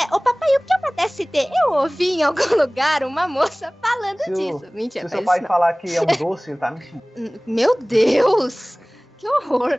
É, ô papai, o que é uma DST? Eu ouvi em algum lugar uma moça falando Se o- disso. Se Mentira, o seu pai isso falar que é um doce, ele tá mentindo. não. Meu Deus! Que horror!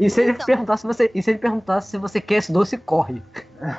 e se ele Então. perguntasse se você, e se ele perguntasse se você quer esse doce, corre.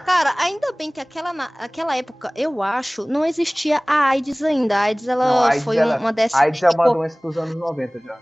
Cara, ainda bem que aquela, aquela época, eu acho, não existia a AIDS ainda. A AIDS, ela Não, a AIDS, foi ela- uma DST. A AIDS é uma que- doença dos anos 90 já.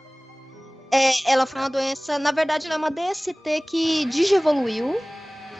é, ela foi uma doença, na verdade, ela é uma DST que digievoluiu.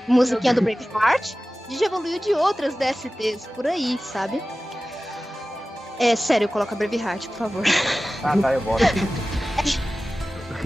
Musiquinha do Braveheart. Digievoluiu de outras DSTs por aí, sabe? É sério, coloca Braveheart, por favor. Ah, tá, eu boto.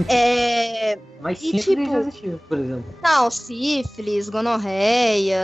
É. Mas E, sífilis tipo- já existiu, por exemplo. Não, sífilis, gonorreia.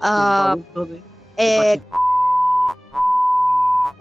aí. é,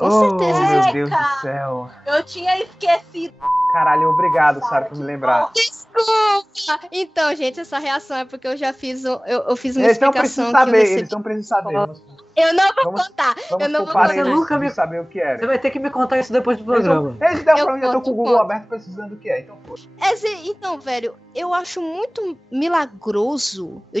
com oh, certeza. meu Deus do céu. Eu tinha esquecido. Caralho, obrigado, Sara, por me lembrar. Desculpa! Então, gente, essa reação é porque eu já fiz, um- eu, eu fiz uma Eles não explicação precisam que eu saber, eles não precisam saber. Eu não vou Vamos- contar. vamos eu não vou contar. eles Você nunca me- saber o que Você era. vai ter que me contar isso depois do Eles, programa. eles deram Eu pra mim, eu tô com o Google conto. aberto precisando do que é, então pô. Esse- então, velho, eu acho muito milagroso, eu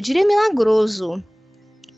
diria milagroso,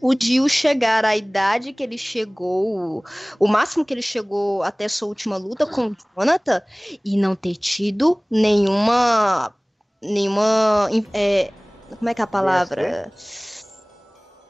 o Dio chegar à idade que ele chegou, o máximo que ele chegou até sua última luta com o Jonathan, e não ter tido nenhuma. nenhuma. é, como é que é a palavra?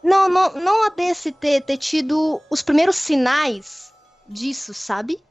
Não, não, não a DST, ter tido os primeiros sinais disso, sabe?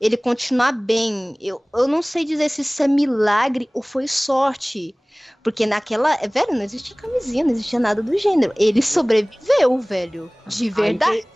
Ele continuar bem. Eu, eu não sei dizer se isso é milagre ou foi sorte. Porque naquela. Velho, não existia camisinha, não existia nada do gênero. Ele sobreviveu, velho. De verdade. Aí que,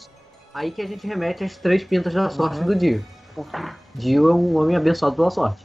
aí que a gente remete às três pintas da sorte do Dio. Dio é um homem abençoado pela sorte.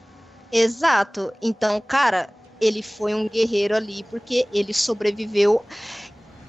Exato. Então, cara, ele foi um guerreiro ali porque ele sobreviveu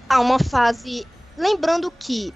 a uma fase. Lembrando que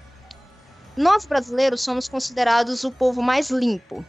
nós brasileiros somos considerados o povo mais limpo.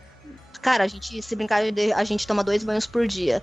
Cara, a gente, se brincar, a gente toma dois banhos por dia.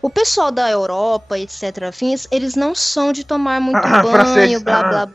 O pessoal da Europa, etc., afins, eles não são de tomar muito Francês. banho, blá blá. blá.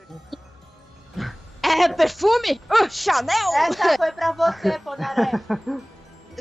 É perfume? Ah, Chanel! Essa foi pra você, Ponaré.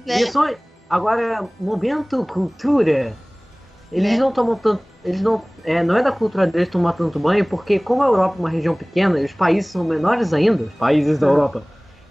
Né? Isso, agora, momento cultura. Eles Né? não tomam tanto. Eles não. É, não é da cultura deles tomar tanto banho, porque como a Europa é uma região pequena e os países são menores ainda, os países da Europa,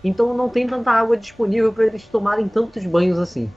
então não tem tanta água disponível para eles tomarem tantos banhos assim.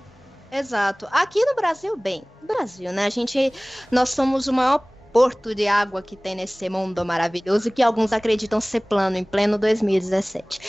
Exato. Aqui no Brasil, bem, Brasil, né? A gente, nós somos o maior porto de água que tem nesse mundo maravilhoso que alguns acreditam ser plano em pleno 2017.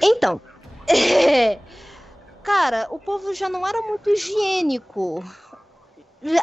Então. Cara, o povo já não era muito higiênico.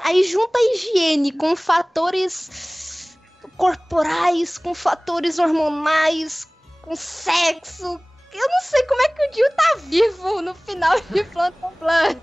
Aí junta a higiene com fatores corporais, com fatores hormonais, com sexo. Eu não sei como é que o Jill tá vivo no final de Phantom Blood.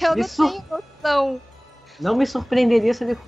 Eu Isso- não tenho noção. Não me surpreenderia se ele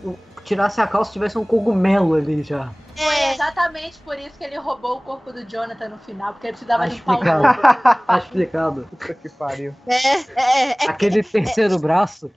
tirasse a calça e tivesse um cogumelo ali já. Foi É, exatamente por isso que ele roubou o corpo do Jonathan no final, porque ele precisava Tá limpar o explicado. corpo. Tá explicado. Puta que pariu. é, é, é. Aquele terceiro braço,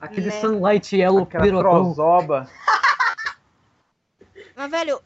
aquele Né? Sunlight Yellow Aquela pirocão. trozoba. Mas, velho,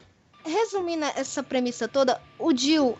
resumindo essa premissa toda, o Jill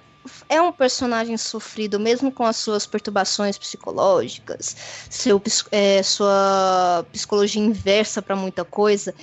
é um personagem sofrido, mesmo com as suas perturbações psicológicas, seu, é, sua psicologia inversa pra muita coisa.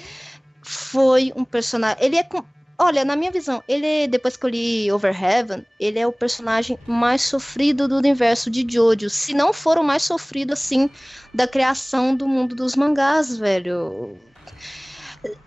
Foi um personagem. Ele é. com- Olha, na minha visão, ele, depois que eu li Over Heaven, ele é o personagem mais sofrido do universo de Jojo. Se não for o mais sofrido, assim, da criação do mundo dos mangás, velho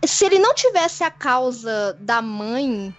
se ele não tivesse a causa da mãe,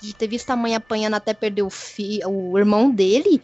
de ter visto a mãe apanhando até perder o, fi, o irmão dele,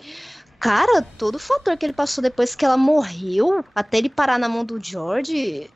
cara, todo o fator que ele passou depois que ela morreu, até ele parar na mão do George,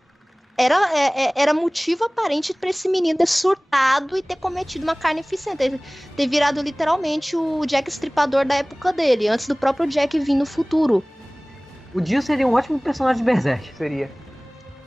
era, é- é- era motivo aparente pra esse menino ter surtado e ter cometido uma carnificina, ter, ter virado literalmente o Jack Estripador da época dele, antes do próprio Jack vir no futuro. O Dio seria um ótimo personagem de Berserk. Seria.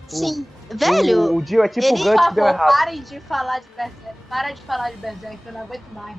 Sim. Velho, O, o Dio é tipo o ele- Por Guts que deu favor, errado. parem de falar de Berserk. Para de falar de Berserk, eu não aguento mais.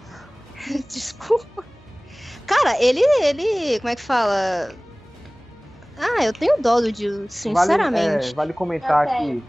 Desculpa. Cara, ele, ele, como é que fala? Ah, eu tenho dó do Jill, Vale, sinceramente. é, vale comentar que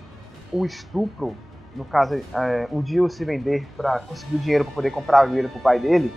o estupro, no caso, é, o Dio se vender pra conseguir o dinheiro pra poder comprar a vida pro pai dele,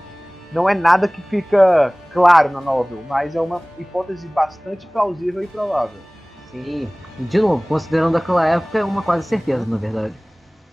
não é nada que fica claro na novel, mas é uma hipótese bastante plausível e provável. Sim. E de novo, considerando aquela época, é uma quase certeza, na verdade.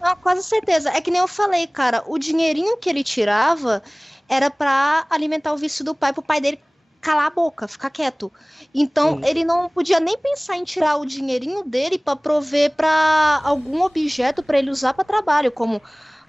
Ah, quase certeza. É que nem eu falei, cara, o dinheirinho que ele tirava era pra alimentar o vício do pai, pro pai dele calar a boca, ficar quieto. Então, Sim. ele não podia nem pensar em tirar o dinheirinho dele pra prover pra algum objeto pra ele usar pra trabalho, como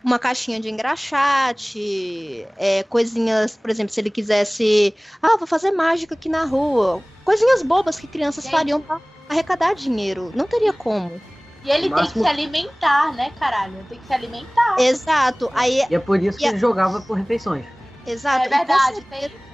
uma caixinha de engraxate, é, coisinhas, por exemplo, se ele quisesse, ah, vou fazer mágica aqui na rua, coisinhas bobas que crianças Gente. fariam pra arrecadar dinheiro. Não teria como. E ele No tem máximo- que se alimentar, né, caralho? Tem que se alimentar. Exato. Aí E é por isso que E ele jogava por refeições. Exato. É e com verdade,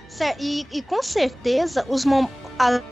cer- tem. E, e com certeza, os mom- as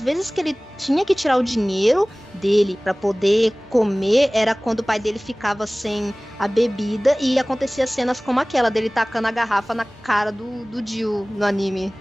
vezes que ele tinha que tirar o dinheiro dele pra poder comer era quando o pai dele ficava sem a bebida e acontecia cenas como aquela dele tacando a garrafa na cara do, do Jill no anime.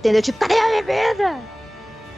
Entendeu? Tipo, cadê a bebida?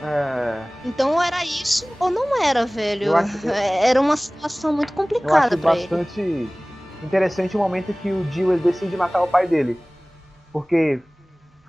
É, Então era isso ou não era, velho? Eu acho- eu- Era uma situação muito complicada pra ele. bastante interessante o momento que o Dio ele decide matar o pai dele. Porque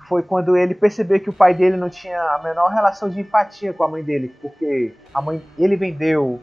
foi quando ele percebeu que o pai dele não tinha a menor relação de empatia com a mãe dele. Porque a mãe, ele vendeu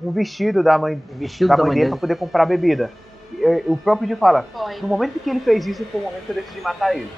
um vestido da mãe, vestido da da mãe mãe dele dele. pra poder comprar bebida. E, é, O próprio Dio fala, Foi. no momento que ele fez isso, foi o momento que eu decidi matar ele.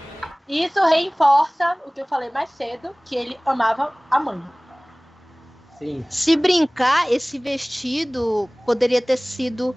Isso reforça o que eu falei mais cedo, que ele amava a mãe. Sim. Se brincar, esse vestido poderia ter sido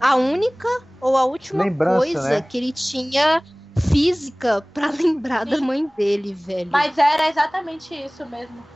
a única ou a última Lembrança, coisa né? que ele tinha física pra lembrar da Sim. mãe dele, velho. Mas era exatamente isso mesmo.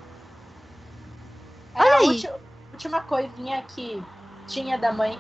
Era Olha a aí. ulti- última coisinha que tinha da mãe.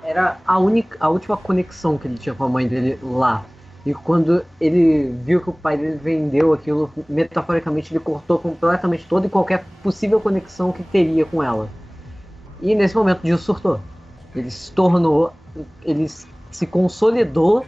Era a única, a última conexão que ele tinha com a mãe dele lá. E quando ele viu que o pai dele vendeu aquilo, metaforicamente ele cortou completamente toda e qualquer possível conexão que teria com ela. E nesse momento o Jill surtou. Ele se tornou, ele se consolidou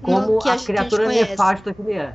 como a, a criatura conhece. nefasta que ele é.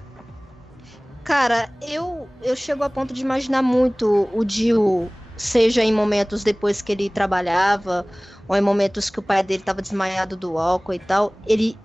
Cara, eu, eu chego a ponto de imaginar muito o Dio, seja em momentos depois que ele trabalhava, ou em momentos que o pai dele tava desmaiado do álcool e tal, ele,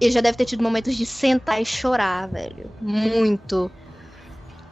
ele já deve ter tido momentos de sentar e chorar, velho. Muito.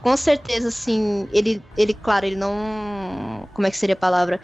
Com certeza, assim, ele, ele, claro, ele não. Como é que seria a palavra?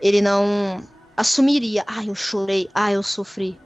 Ele não assumiria, ah, eu chorei, ah, eu sofri.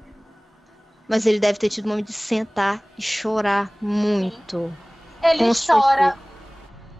Mas ele deve ter tido um momento de sentar e chorar muito. Ele Com chora.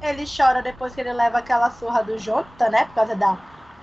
Ele chora depois que ele leva aquela surra do Jonathan, né? Por causa da,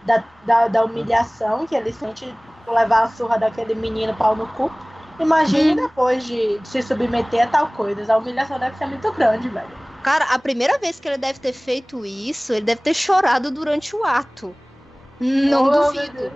da, da, da humilhação que ele sente levar a surra daquele menino pau no cu. Imagine hum. depois de, de se submeter a tal coisa. A humilhação deve ser muito grande, velho. Cara, a primeira vez que ele deve ter feito isso, ele deve ter chorado durante o ato. Não oh, duvido.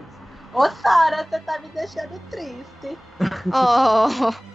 Ô, oh, Sara, você tá me deixando triste. oh.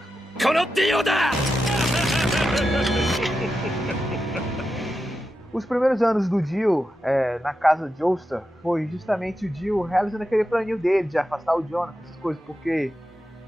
Os primeiros anos do Dio é, na casa de Oster foi justamente o Dio realizando aquele planinho dele de afastar o Jonathan, essas coisas, porque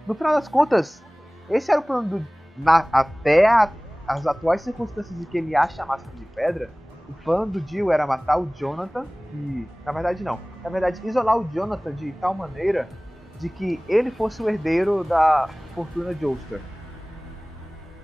no final das contas, esse era o plano do. na- até a- as atuais circunstâncias em que ele acha a máscara de pedra, o plano do Dio era matar o Jonathan e. Na verdade não. Na verdade, isolar o Jonathan de tal maneira de que ele fosse o herdeiro da fortuna de Ulster.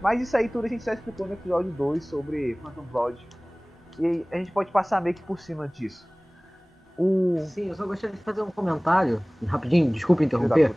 Mas isso aí tudo a gente já explicou no episódio 2 sobre Phantom Blood. E a gente pode passar meio que por cima disso. O. Sim, eu só gostaria de fazer um comentário, rapidinho, desculpa interromper.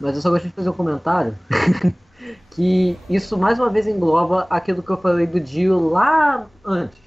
Mas eu só gostaria de fazer um comentário que isso mais uma vez engloba aquilo que eu falei do Dio lá antes.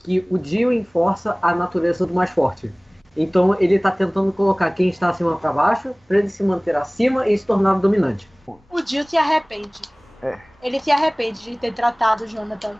Que o Dio enforça a natureza do mais forte. Então ele tá tentando colocar quem está acima para baixo para ele se manter acima e se tornar dominante. O Jill se arrepende. É. Ele se arrepende de ter tratado o Jonathan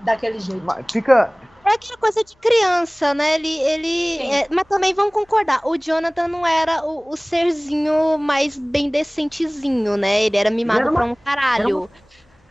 daquele jeito. Mas Fica. É aquela coisa de criança, né? Ele. ele é, mas também vamos concordar, o Jonathan não era o, o serzinho mais bem decentezinho, né? Ele era mimado Era uma- pra um caralho.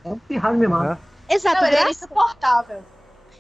É um pirralho mesmo. Aham. Exato, Não, ele era insuportável.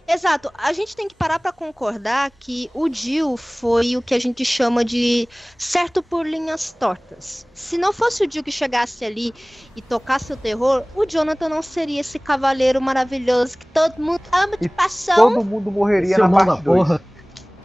Exato. A gente tem que parar pra concordar que o Jill foi o que a gente chama de certo por linhas tortas. Se não fosse o Jill que chegasse ali e tocasse o terror, o Jonathan não seria esse cavaleiro maravilhoso que todo mundo ama de paixão. Todo mundo morreria Seu na mão da parte 2. porra.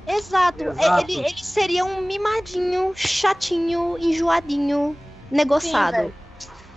Exato. Exato. Ele, ele seria um mimadinho, chatinho, enjoadinho, Sim, negociado. velho.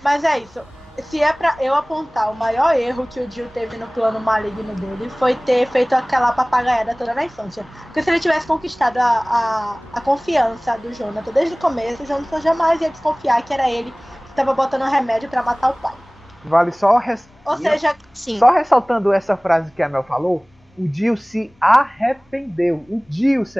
Mas é isso. Se é pra eu apontar o maior erro que o Jill teve no plano maligno dele, foi ter feito aquela papagaiada toda na infância. Porque se ele tivesse conquistado a, a, a confiança do Jonathan desde o começo, o Jonathan jamais ia desconfiar que era ele que estava botando remédio pra matar o pai. Vale só, res... Ou seja, Sim. só ressaltando essa frase que a Mel falou. O Dio se arrependeu. O Dio se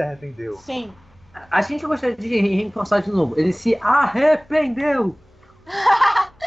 arrependeu. sim. A gente gostaria de reforçar de novo. Ele se arrependeu.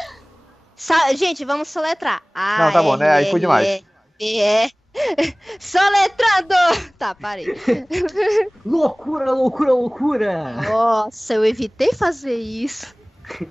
Sa- gente, vamos soletrar. Não, tá bom, né? Aí foi demais. É. Soletrando! Tá, parei. Loucura, loucura, loucura. Nossa, eu evitei fazer isso.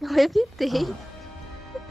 Eu evitei.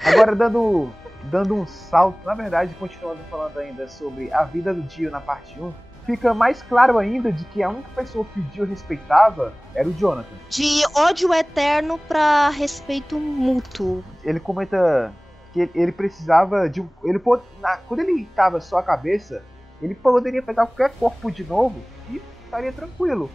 Agora dando, dando um salto, na verdade, continuando falando ainda sobre a vida do Dio na parte 1, fica mais claro ainda de que a única pessoa que o Dio respeitava era o Jonathan. De ódio eterno pra respeito mútuo. Ele comenta que ele- precisava de um. Ele na- quando ele estava só a cabeça, ele poderia pegar qualquer corpo de novo e estaria tranquilo.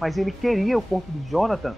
Mas ele queria o corpo do Jonathan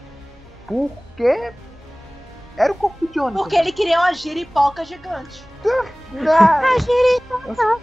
porque era o corpo do Jonathan. Porque ele queria uma giripoca gigante.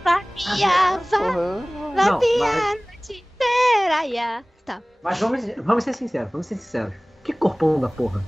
Vapiava, aham. Não, mas, noite inteira. Tá. mas vamos, vamos ser sinceros, vamos ser sinceros. Que corpão da porra.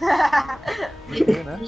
né?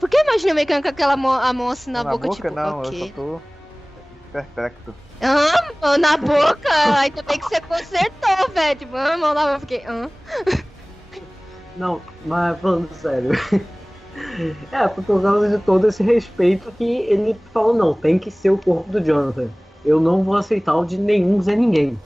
Por que imagina o mecânico com aquela mão, a mão assim na, Na boca, boca, tipo, não, eu ok. só tô perplexo. Ah, mão na boca! Ainda bem que você consertou, velho. Tipo, ah, mão na boca. Eu Fiquei, ah. Não, mas falando sério. É, por causa de todo esse respeito que ele falou, não, tem que ser o corpo do Jonathan. Eu não vou aceitar o de nenhum Zé Ninguém.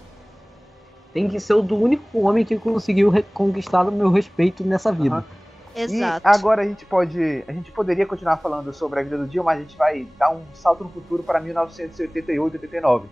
Tem que ser o do único homem que conseguiu conquistar o meu respeito nessa vida. Aham. Exato. E agora a gente pode. A gente poderia continuar falando sobre a vida do Dio, mas a gente vai dar um salto no futuro para 1988 89.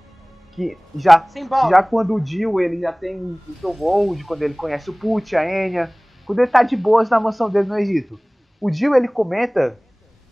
Que já, Simbora. já quando o Dio ele já tem o Tom Gold, quando ele conhece o Put, a Enya, quando ele tá de boas na mansão dele no Egito. O Dio ele comenta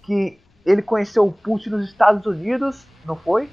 que ele conheceu o Put nos Estados Unidos, não foi?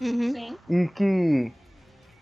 Uhum. Sim. e que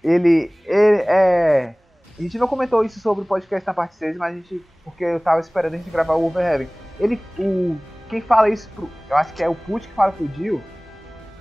ele, ele é. A gente não comentou isso sobre o podcast na parte 6, mas a gente. Porque eu tava esperando a gente gravar o Overheaven. Ele. O, quem fala isso pro. Eu acho que é o Put que fala pro Dio.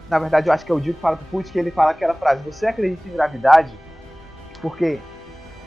Na verdade, eu acho que é o Dio que fala pro Put que ele fala aquela frase: Você acredita em gravidade? Porque.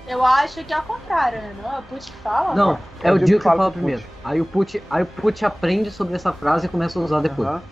Eu acho que é o contrário, né? Não é o Put que fala? Não, é, o Dio que fala pro primeiro. Pucci. Aí o Put, aí o Put aprende sobre essa frase e começa a usar depois. Aham.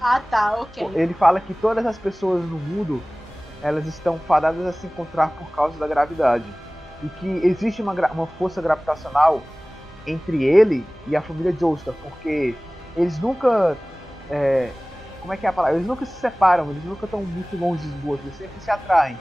Ah, tá, ok. Ele fala que todas as pessoas no mundo elas estão fadadas a se encontrar por causa da gravidade. E que existe uma, uma força gravitacional entre ele e a família Joestar, porque eles nunca. é, como é que é a palavra? Eles nunca se separam, eles nunca estão muito longe dos outros, eles sempre se atraem.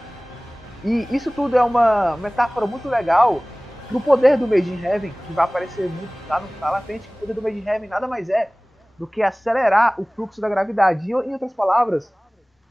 E isso tudo é uma metáfora muito legal pro poder do Made in Heaven, que vai aparecer muito lá, no, lá na frente, que o poder do Made in Heaven nada mais é do que acelerar o fluxo da gravidade. Em, em outras palavras,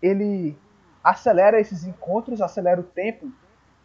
ele acelera esses encontros, acelera o tempo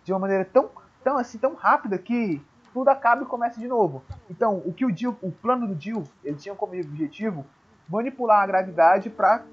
de uma maneira tão, tão assim, tão rápida que tudo acaba e começa de novo. Então, o que o Jill, o plano do Jill, ele tinha como objetivo manipular a gravidade para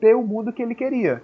ter o mundo que ele queria.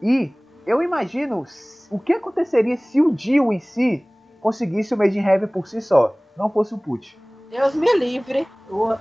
E eu imagino o que aconteceria se o Jill em si conseguisse o Made in Heaven por si só, não fosse o Put. Deus me livre. Eu,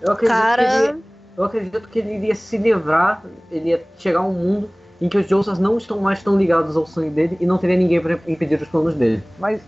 eu acredito Cara- que ele, eu acredito que ele iria se livrar, ele ia chegar a um mundo em que os Joestas não estão mais tão ligados ao sangue dele e não teria ninguém para impedir os planos dele. Mas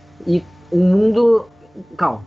Um mundo. Calma.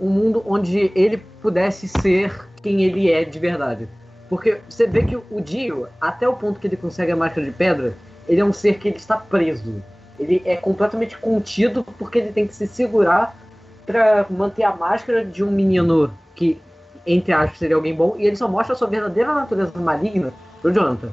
Um mundo onde ele pudesse ser quem ele é de verdade. Porque você vê que o Dio, até o ponto que ele consegue a máscara de pedra, ele é um ser que ele está preso. Ele é completamente contido porque ele tem que se segurar para manter a máscara de um menino que, entre aspas, seria alguém bom, e ele só mostra a sua verdadeira natureza maligna pro Jonathan.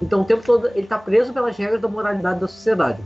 Então o tempo todo ele tá preso pelas regras da moralidade da sociedade.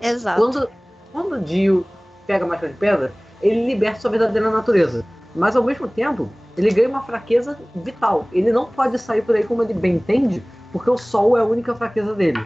Exato. Quando, quando o Dio pega a máscara de pedra, ele liberta sua verdadeira natureza. Mas ao mesmo tempo, ele ganha uma fraqueza vital. Ele não pode sair por aí como ele bem entende, porque o sol é a única fraqueza dele.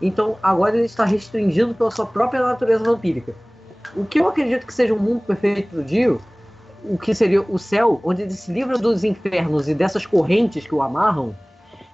Então agora ele está restringido pela sua própria natureza vampírica. O que eu acredito que seja um mundo perfeito do Dio, o que seria o céu, onde ele se livra dos infernos e dessas correntes que o amarram,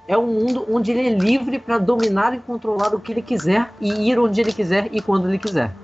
é um mundo onde ele é livre para dominar e controlar o que ele quiser e ir onde ele quiser e quando ele quiser.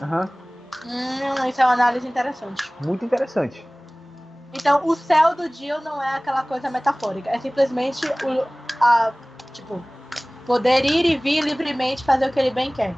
aham, Hum, isso é uma análise interessante. muito interessante. Então, o céu do Jill não é aquela coisa metafórica. É simplesmente o, a, tipo, poder ir e vir livremente fazer o que ele bem quer.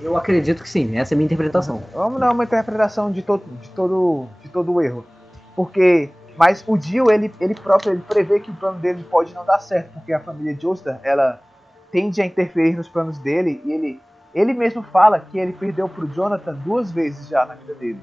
Eu acredito que sim, essa é a minha interpretação. Vamos dar uma interpretação de todo, de todo, de todo o erro. Porque, mas o Dio, ele, ele próprio, ele prevê que o plano dele pode não dar certo, porque a família Joestar, ela tende a interferir nos planos dele, e ele, ele mesmo fala que ele perdeu pro Jonathan duas vezes já na vida dele.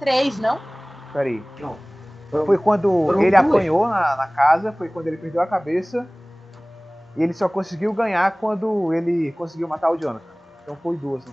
Três, não? Peraí. Não. Foi quando foram ele duas. apanhou na, na casa, foi quando ele perdeu a cabeça, e ele só conseguiu ganhar quando ele conseguiu matar o Jonathan. Então foi duas. né?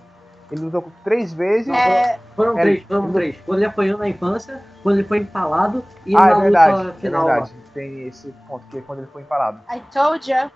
Ele lutou três vezes. É, Foram É, três, foram ele- três. Quando ele apanhou na infância, quando ele foi empalado e ah, na é verdade, luta é final. verdade. Tem esse ponto que é quando ele foi empalado. I told ya.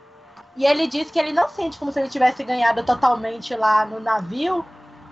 E ele disse que ele não sente como se ele tivesse ganhado totalmente lá no navio,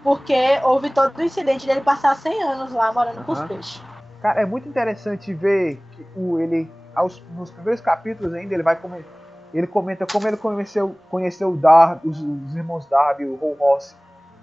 porque houve todo o incidente dele passar 100 anos lá morando com os peixes. Cara, é muito interessante ver que o, ele, aos, nos primeiros capítulos ainda, ele vai comer, ele comenta como ele conheceu, conheceu o Darby, os, os irmãos Darby, o Hall Ross,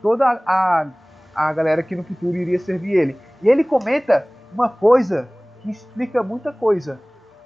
toda a, a galera que no futuro iria servir ele. E ele comenta uma coisa que explica muita coisa.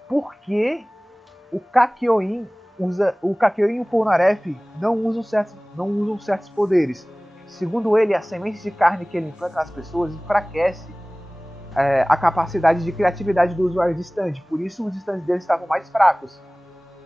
Por que o Kakyoin usa, o Kakyoin e o Polnareff não usam certos, não usam certos poderes? Segundo ele, a semente de carne que ele implanta nas pessoas enfraquece é, a capacidade de criatividade do usuário de stand. Por isso os stands deles estavam mais fracos.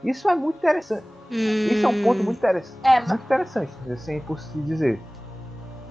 Isso é muito interessante. Isso é um ponto muito, interess É, muito interessante, assim por se dizer.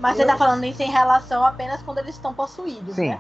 Mas você tá falando isso em relação apenas quando eles estão possuídos, Sim. né?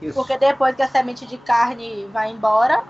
Isso. Porque depois que a semente de carne vai embora,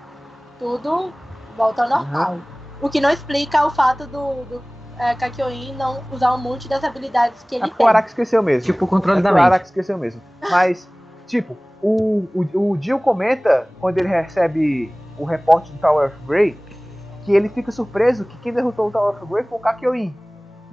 tudo volta ao normal. O que não explica o fato do, do é, Kakyoin não usar um monte das habilidades que É ele porque o tem. Araki esqueceu mesmo. Tipo o controle É da porque o mente. Araki esqueceu mesmo. Mas, tipo, o, o, o Jill comenta, quando ele recebe o reporte do Tower of Grey, que ele fica surpreso que quem derrotou o Tower of Grey foi o Kakyoin.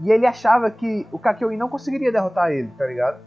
E ele achava que o Kakyoin não conseguiria derrotar ele, tá ligado?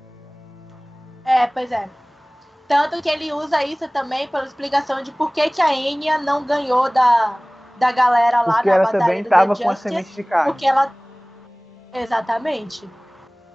É, pois é. Tanto que ele usa isso também pela explicação de por que, que a Enya não ganhou da, da galera lá Porque na ela batalha também do tava The com a Justice, semente de carne. Porque ela. Exatamente.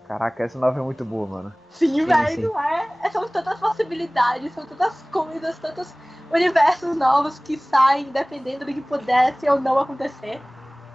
Caraca, essa nova é muito boa, mano. Sim, Sim, velho, sim. não é? É, São tantas possibilidades, são tantas coisas, tantos universos novos que saem dependendo do que pudesse ou não acontecer.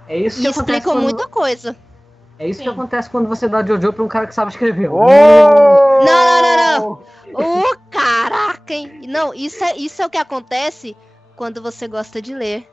É isso E que acontece explicam quando... muita coisa. É isso Sim. que acontece quando você dá Jojo pra um cara que sabe escrever. Oh! Não, não, não, não. Oh, caraca, hein? Não, isso é, isso é o que acontece quando você gosta de ler.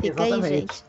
Fica Exatamente. aí, gente.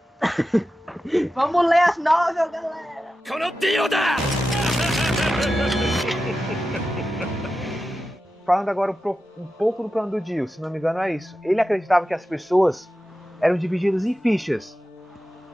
Vamos ler as novelas, galera! Falando agora um pouco do plano do Dio, se não me engano é isso. Ele acreditava que as pessoas eram divididas em fichas.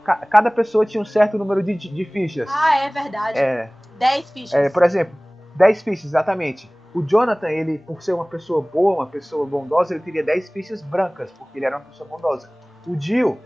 Ca- cada pessoa tinha um certo número de, de fichas. Ah, é verdade. É, 10 fichas. é, por exemplo, 10 fichas, exatamente. O Jonathan, ele, por ser uma pessoa boa, uma pessoa bondosa, ele teria 10 fichas brancas, porque ele era uma pessoa bondosa. O Dio,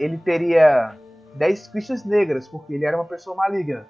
ele teria 10 fichas negras, porque ele era uma pessoa maligna.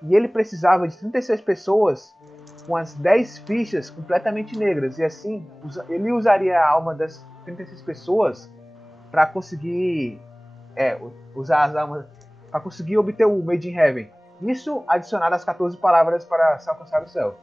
E ele precisava de 36 pessoas com as 10 fichas completamente negras. E assim, ele usaria a alma das 36 pessoas para conseguir é, usar as almas para conseguir obter o Made in Heaven. Isso adicionado às 14 palavras para se alcançar o céu.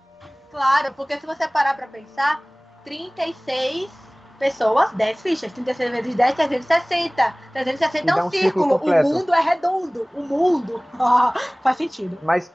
Claro, porque se você parar pra pensar, 36 pessoas, 10 fichas. 36 vezes 10, 360. 360 E é um um círculo círculo. O mundo é redondo. O mundo. Faz sentido. Mas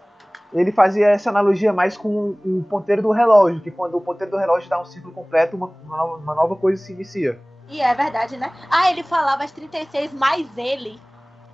ele fazia essa analogia mais com o ponteiro do relógio, que quando o ponteiro do relógio dá um ciclo completo, uma, uma nova coisa se inicia. E é verdade, né? Ah, ele falava as 36 mais ele,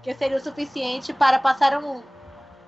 que seria o suficiente para passar um.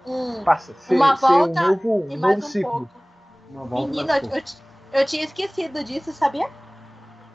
um Passa, ser, Uma ser volta um novo, e mais novo um ciclo. pouco. Uma volta Menino, mais eu, eu eu tinha esquecido disso, sabia?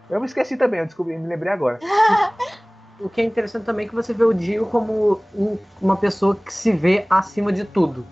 Eu me esqueci também, eu descobri, me lembrei agora. O que é interessante também é que você vê o Dio como um- uma pessoa que se vê acima de tudo.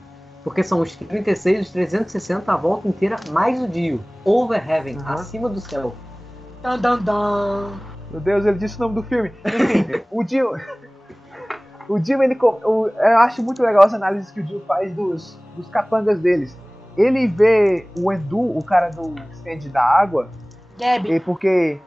Porque são os 36, os 360, a volta inteira, mais o Dio. Over Heaven, Aham. acima do céu. Dan, dan, dan. Meu Deus, ele disse o nome do filme. Enfim, o Dio. O Dio, ele. o- eu acho muito legal as análises que o Dio faz dos, dos capangas deles. Ele vê o Endu, o cara do stand da água, e porque.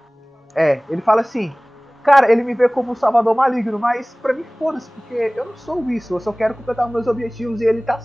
É, ele fala assim. Cara, ele me vê como um salvador maligno, mas pra mim foda-se, porque eu não sou isso, eu só quero completar os meus objetivos e ele tá,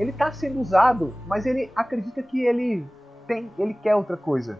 ele tá sendo usado, mas ele acredita que ele tem, ele quer outra coisa.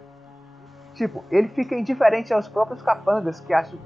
Tipo, ele fica indiferente aos próprios capangas que acham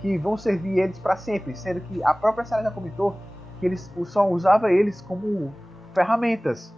que vão servir eles pra sempre, sendo que a própria Sarah já comentou que eles só usava eles como ferramentas.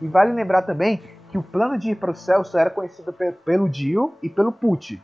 E vale lembrar também que o plano de ir para o céu só era conhecido pe- pelo Dio e pelo Put.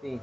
Sim.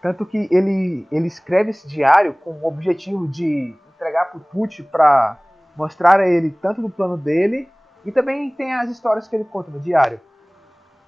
Tanto que ele, ele escreve esse diário com o objetivo de entregar para o Put para mostrar a ele tanto do plano dele e também tem as histórias que ele conta no diário.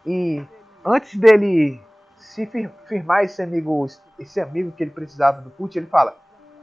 E antes dele se fir- firmar esse amigo, esse amigo que ele precisava do Put, ele fala: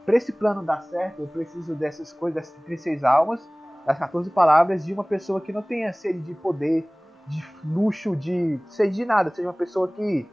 para esse plano dar certo, eu preciso dessas coisas, dessas 36 almas, das 14 palavras, de uma pessoa que não tenha sede de poder, de luxo, de sede de nada, seja uma pessoa que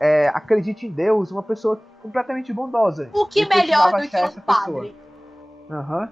é, acredite em Deus, uma pessoa completamente bondosa. O que melhor do que um essa pessoa. padre? Aham.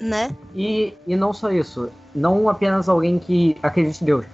Né? E, e não só isso, não apenas alguém que acredite em Deus,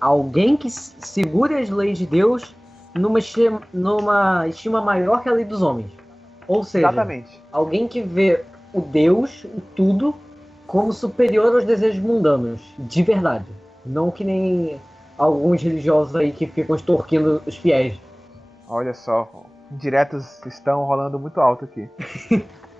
alguém que segure as leis de Deus numa estima, numa estima maior que a lei dos homens. Ou seja, Exatamente. alguém que vê o Deus, o tudo, como superior aos desejos mundanos, de verdade. Não que nem alguns religiosos aí que ficam extorquindo os fiéis. Olha só, diretos estão rolando muito alto aqui.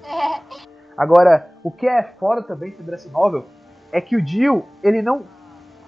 É, Agora, o que é fora também sobre essa novel é que o Jill, ele não.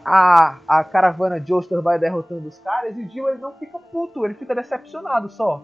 A, a caravana de Oster vai derrotando os caras e o Jill ele não fica puto, ele fica decepcionado só.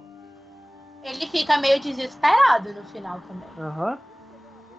ele fica meio desesperado no final também. Aham.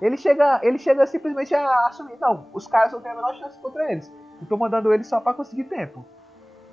Ele chega, ele chega simplesmente a assumir, não, os caras não têm a menor chance contra eles. Eu tô mandando eles só pra conseguir tempo.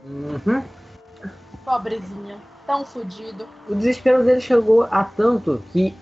Uhum. Pobrezinho. Tão fudido. O desespero dele chegou a tanto que,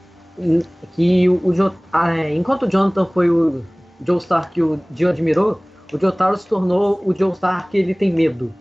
que o Jo- ah, é, enquanto o Jonathan foi o Joe Stark que o Dio admirou, o Jotaro se tornou o Joe Stark que ele tem medo.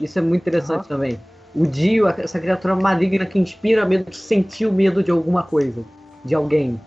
Isso é muito interessante também. O Dio, essa criatura maligna que inspira medo, que sentiu medo de alguma coisa, de alguém.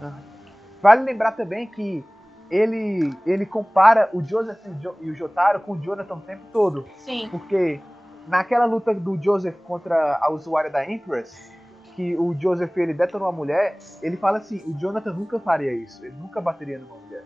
Vale lembrar também que ele, ele compara o Joseph e o, jo, o Jotaro com o Jonathan o tempo todo. Sim. Porque naquela luta do Joseph contra a usuária da Empress, que o Joseph ele detonou a mulher, ele fala assim, o Jonathan nunca faria isso, ele nunca bateria numa mulher.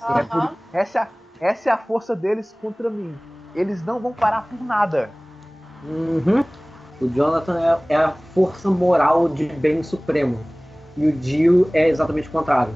É por- essa, essa é a força deles contra mim. Eles não vão parar por nada. Uhum. O Jonathan é, é a força moral de bem supremo. E o Dio é exatamente o contrário.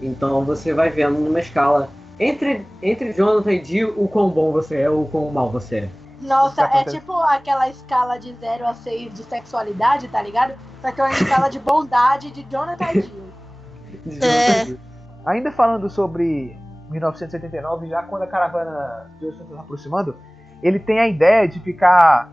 Então você vai vendo numa escala entre, entre Jonathan e Dio o quão bom você é ou o quão mal você é. Nossa, é tipo aquela escala de 0 a 6 de sexualidade, tá ligado? Só que é uma escala de bondade de Jonathan e Jill. É. Ainda falando sobre 1979, já quando a caravana de Jojo está se aproximando, ele tem a ideia de ficar.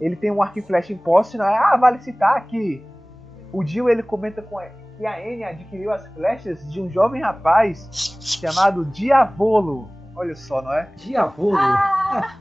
Ele tem um arco e flecha em posse, não é? Ah, vale citar que o Dio ele comenta com que a Enya adquiriu as flechas de um jovem rapaz chamado Diavolo. Olha só, não é? Diavolo. Ah,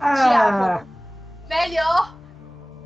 Ah, Diavolo. melhor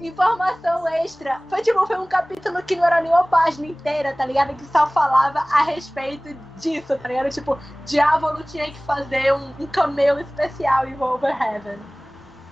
informação extra. Foi tipo, foi um capítulo que não era nenhuma página inteira, tá ligado? Que só falava a respeito disso, tá ligado? Tipo, Diávolo tinha que fazer um, um cameo especial em Wolverhaven.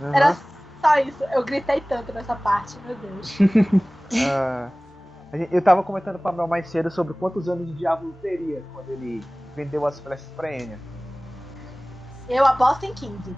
Aham. Era só isso. Eu gritei tanto nessa parte, meu Deus. Gente- eu tava comentando com a Mel mais cedo sobre quantos anos o Diavolo teria quando ele vendeu as flechas pra Enya. Eu aposto em 15.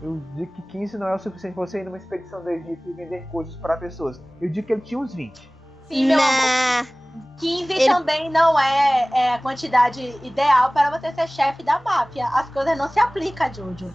Eu digo que 15 não é o suficiente pra você ir numa expedição do Egito e vender coisas para pessoas. Eu digo que ele tinha uns 20. Sim, meu amor. Nah. 15 Ele- também não é, é a quantidade ideal para você ser chefe da máfia. As coisas não se aplicam, Jojo.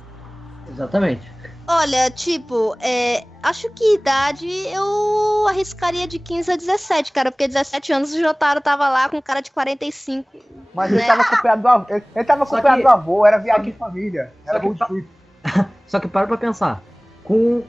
Exatamente. Olha, tipo, é, acho que idade eu arriscaria de 15 a 17, cara, porque 17 anos o Jotaro tava lá com cara de 45. Mas ele Né? tava acompanhado do avô. Ele, ele tava acompanhado que- do avô, era viagem de família. Era road trip. Só que para pra pensar. Com,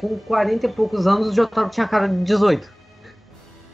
com 40 e poucos anos, o Jotaro tinha cara de 18.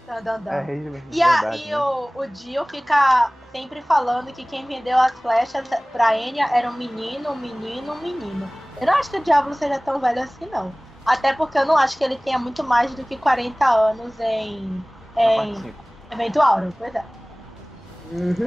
Dan, dan, dan. É, de E, a, verdade, e né? o, o Dio fica sempre falando que quem vendeu as flechas pra Enya era um menino, um menino, um menino. Eu não acho que o Diablo seja tão velho assim, não. Até porque eu não acho que ele tenha muito mais do que 40 anos em, em. Evento Auro. Pois é.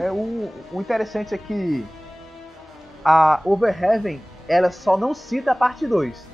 É, o, o interessante é que a Overheaven ela só não cita a parte 2.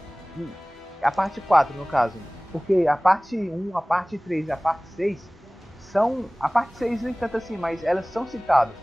A parte 4, no caso. Porque a parte 1, a parte 3 e a parte 6 são. A parte 6 nem tanto assim, mas elas são citadas.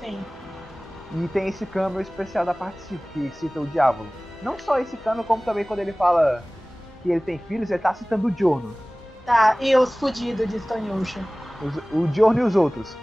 Sim. E tem esse câmbio especial da parte 5 que cita o Diabo. Não só esse câmbio, como também quando ele fala que ele tem filhos, ele tá citando o Giorno. Tá, e os fudidos de Stone Ocean. Os- o Giorno e os outros.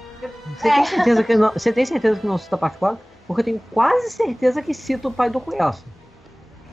Você É. tem certeza que não, você tem certeza que não cita a parte 4? Porque eu tenho quase certeza que cita o pai do Cuiaço.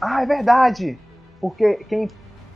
Ah, é verdade! Porque quem.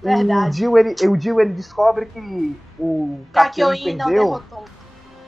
O Verdade. Jill, ele, o Jill ele descobre que o Kakyoin perdeu derrotou.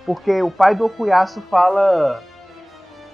porque o pai do Okuyasu fala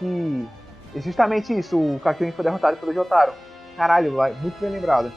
que é justamente isso, o Kakyoin foi derrotado pelo Jotaro. Caralho, vai, muito bem lembrado.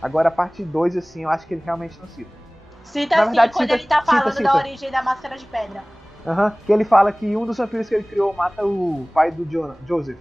Agora a parte 2, assim, eu acho que ele realmente não cita. Cita Na verdade, quando cita- ele tá cita, falando cita. da origem da máscara de pedra. Aham, que ele fala que um dos vampiros que ele criou mata o pai do Jonah, Joseph.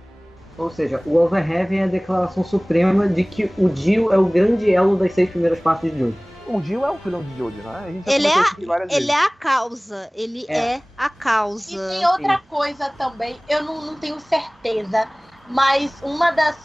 Ou seja, o Overheaven é a declaração suprema de que o Dio é o grande elo das seis primeiras partes de Jojo. O Jill é um vilão de Jojo, né? A gente já Ele é, a, ele vezes. é a causa. Ele É. é, a causa. E tem outra coisa também, eu não, não tenho certeza, mas uma das.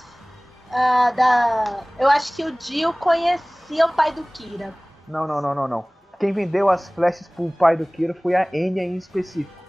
ah, da, eu acho que o Dio conhecia o pai do Kira. Não, não, não, não, não. Quem vendeu as flechas pro pai do Kiro foi a Enya em específico.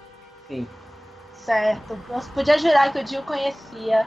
Sim. Certo. Eu podia jurar que o Dio conhecia.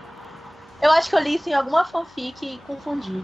Eu acho que eu li isso em alguma fanfic e confundi.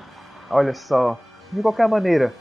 Olha só. De qualquer maneira,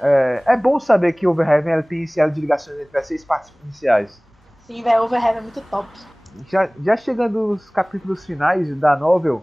é, é bom saber que Overheaven ela tem esse elo de ligações entre as seis partes iniciais. Sim, velho, Overhead é muito top. Já, já chegando nos capítulos finais da novel,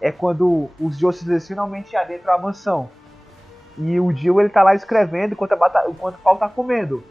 é quando os Josses eles finalmente adentram a mansão. E o Jill ele tá lá escrevendo enquanto, a bata, enquanto o pau tá comendo.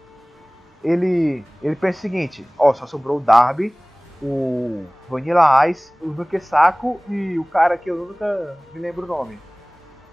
Ele, ele pensa o seguinte: ó, só sobrou o Darby, o Vanilla Ice, o Nukesako e o cara que eu nunca me lembro o nome.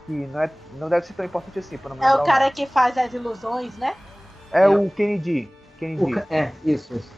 Que não, é, não deve ser tão importante assim, pra não É o cara que faz as ilusões, né? É É. o Kennedy. O Kennedy. ca- é, isso, isso.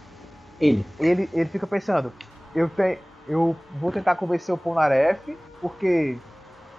Ele. Ele, ele fica pensando, eu, te, eu vou tentar convencer o Ponaref, porque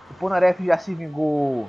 o Ponaref já se vingou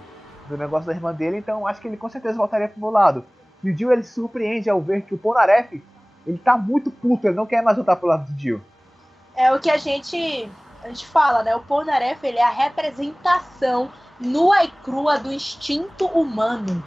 do negócio da irmã dele, então acho que ele com certeza voltaria pro meu lado. E o Dio ele surpreende ao ver que o Ponaref, ele tá muito puto, ele não quer mais voltar pro lado do Dio. É o que a gente, a gente fala, né? O Polnareff, ele é a representação nua e crua do instinto humano.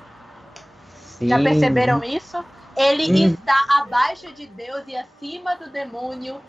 Já Sim. perceberam isso? Ele Hum. está abaixo de Deus e acima do demônio.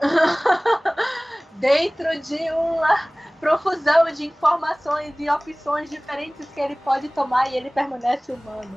Dentro de uma profusão de informações e opções diferentes que ele pode tomar e ele permanece humano.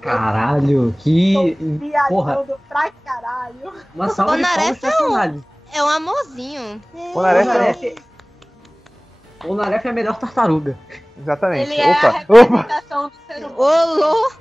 Caralho, que. Porra, pra caralho. uma salva de palmas é um-. É um amorzinho. É. Ponaref é... Bonaref é a melhor tartaruga. Exatamente. Ele é a Opa, opa! representação do ser humano. Ô, louco!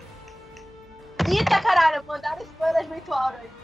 Eita caralho, mandaram spoilers muito alto aí.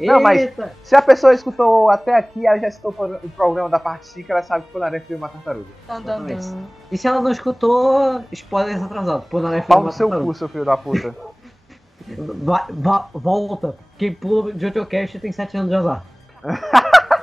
Não, mas- Eita. Se a pessoa escutou até aqui, ela já escutou o programa da parte 5, ela sabe que o Polnareff foi uma tartaruga. Dun, dun. E se ela não escutou, spoilers atrasados. Pô, não é Pau no seu cu, seu filho da puta. Va- volta. Quem pula de Otocast tem 7 anos de azar.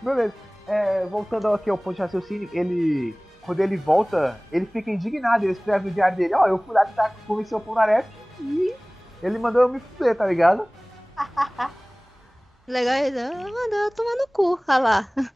Beleza. É, voltando aqui ao ponto de raciocínio, ele. Quando ele volta, ele fica indignado, ele escreve no diário dele, ó, eu fui lá tentar convencer o Polnareff e ele mandou eu me fuder, tá ligado? Legal, ele ah, mandou eu tomar no cu, olha lá.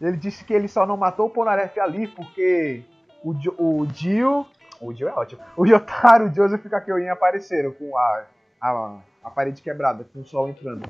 Ele disse que ele só não matou o Polnareff ali porque o, Jo- o Dio. O Dio é ótimo. O Yotaro e o Joseph Kakyoin apareceram com a, a, a parede quebrada, com o sol entrando.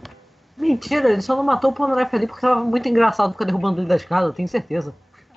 Mentira, ele só não matou o Polnareff ali porque tava muito engraçado ficar derrubando ele da escada, eu tenho certeza.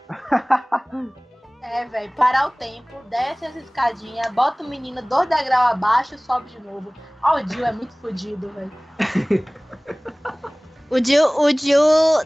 É, velho, parar o tempo, desce essa escadinha, bota o menino dois degraus abaixo e sobe de novo. Ó, o Dio é muito fodido, velho. O Dio, o Dio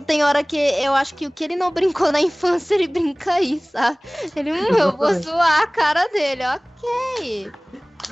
tem hora que eu acho que o que ele não brincou na infância, ele brinca aí, sabe? Ele, hum, eu vou zoar a cara dele, ok.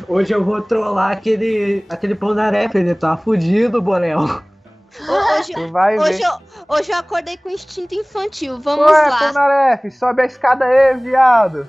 Hoje eu vou trollar aquele, aquele Polnareff, ele tá fudido, Borel. Hoje, Tu vai hoje, ver. eu, hoje eu acordei com instinto infantil, vamos Ué, lá. Polnareff, sobe a escada aí, viado!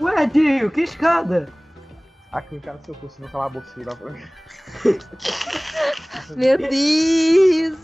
Ué, Dio, que escada? Aqui, cara, seu cu, se não calar a bolsinha lá pra mim. Meu Deus!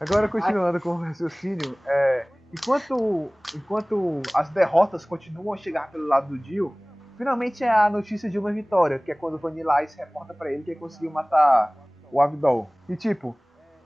Agora, continuando com o raciocínio, é, enquanto, enquanto as derrotas continuam a chegar pelo lado do Dio, finalmente é a notícia de uma vitória, que é quando o Vanilla Ice reporta pra ele que ele conseguiu matar o Abdol. E tipo,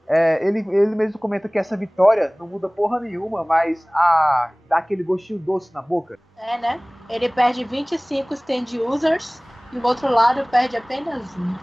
é, ele, ele mesmo comenta que essa vitória não muda porra nenhuma, mas a, dá aquele gostinho doce na boca. É, né? Ele perde 25 stand users e o outro lado perde apenas um.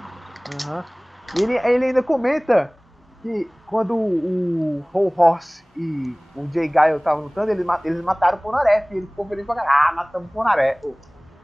E ele, ele ainda comenta que quando o Whole Horse e o Jay Guile estavam lutando, eles, eles mataram o Ponaref. E ele ficou feliz pra caralho. Ah, matamos o Ponaref.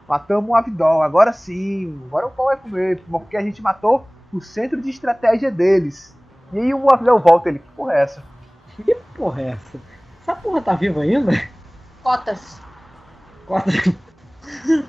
Matamos o Avidol. Agora sim. Agora o pau vai comer. Porque a gente matou o centro de estratégia deles. E aí o Avidol volta. Ele, que porra é essa? Que porra é essa? Essa porra tá viva ainda? Cotas. Quatro.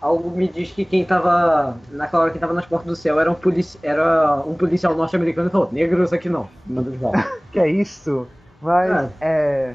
Algo me diz que quem tava. Naquela hora que tava nas portas do céu era um, polici... era um policial norte-americano e falou, negros aqui não. Manda de volta. Que é isso? Mas Ah. é.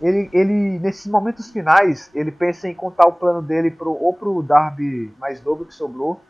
Ele, ele, nesses momentos finais, ele pensa em contar o plano dele pro, ou pro Darby mais novo que sobrou,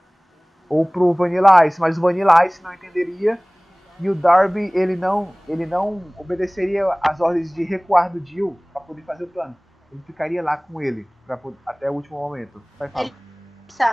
ou pro Vanilla Ice, mas o Vanilla Ice não entenderia e o Darby ele não, ele não obedeceria às ordens de recuar do Jill para poder fazer o plano. Ele ficaria lá com ele pra, até o último momento. Vai falar.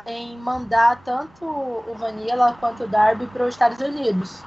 Em mandar tanto o Vanilla quanto o Darby para os Estados Unidos.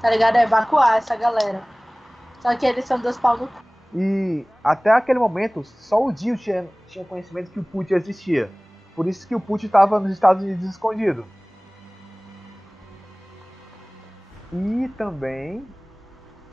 Tá ligado? É evacuar essa galera. Só que eles são dois pau no cu. E até aquele momento, só o Jill tinha, tinha conhecimento que o Put existia. Por isso que o Put estava nos Estados Unidos escondido. E também.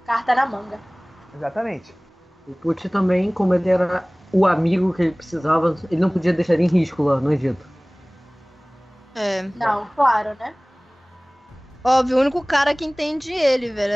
Carta na manga. Exatamente. O Putin também, como ele era o amigo que ele precisava, ele não podia deixar ele em risco lá no Egito. É, Não, claro, né? óbvio, o único cara que entende ele, velho.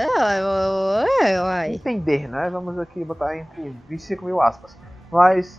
É, é, uai. Entender, né? Vamos aqui botar entre 25 mil aspas. Mas.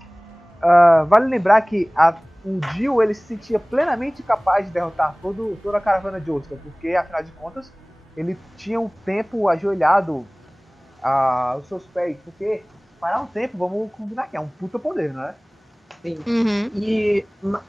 ah, vale lembrar que a- o Jill ele se sentia plenamente capaz de derrotar todo, toda a caravana de Oscar, porque afinal de contas ele tinha um tempo ajoelhado ah, aos seus pés. Porque parar um tempo, vamos combinar que é um puta poder, né? Sim. Uhum. E ma-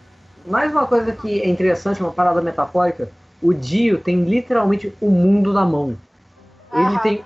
mais uma coisa que é interessante, uma parada metafórica, o Dio tem literalmente o mundo na mão. Ele Aham. tem.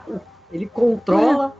Ele controla.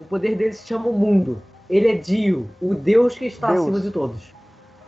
O poder dele se chama o mundo. Ele é Dio, o Deus que está Deus. acima de todos.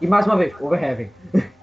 E mais uma vez, Overheaven.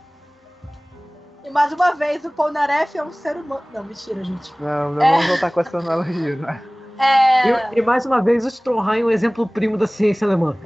mais uma vez, o Polnareff é um ser humano. Não, mentira, gente. Não, não é... vamos voltar com essa analogia. Né? É... E, e, mais uma vez, o Stronheim é um exemplo primo da ciência alemã.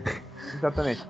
Exatamente.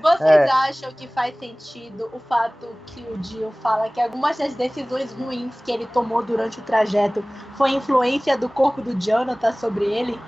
Vocês é. acham que faz sentido o fato que o Dio fala que algumas das decisões ruins que ele tomou durante o trajeto foi influência do corpo do Jonathan sobre ele?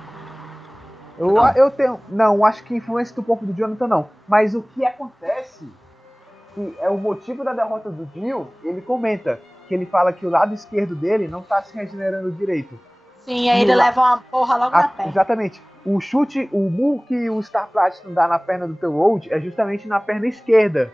Eu, Não. eu tenho. Não, acho que influência do corpo do Jonathan não. Mas o que acontece, que é o motivo da derrota do Jill, ele comenta que ele fala que o lado esquerdo dele não tá se regenerando direito. Sim, aí ele Lá- leva uma porra logo na A- perna. exatamente. O chute, o murro que o Star Platinum dá na perna do teu Road é justamente na perna esquerda.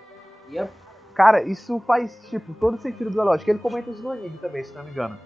Yep. Cara, isso faz, tipo, todo sentido da lógica. Ele comenta isso no anime também, se não me engano.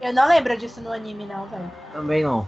Eu não lembro disso no anime, não, velho. Também não.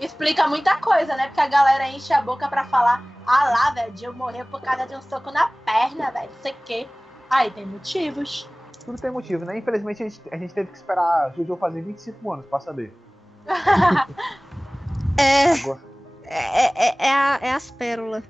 Explica muita coisa, né? Porque a galera enche a boca pra falar, ah lá, velho, Jill morreu por causa de um soco na perna, velho, não sei o quê. Aí tem motivos. Tudo tem motivo, né? Infelizmente a gente, a gente teve que esperar Jojo fazer 25 anos pra saber. É, Agora- é, é, é, a- é as pérolas.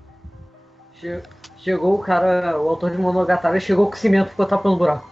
Che- Chegou o cara, o autor de Monogatari, chegou com cimento ficou tapando o buraco.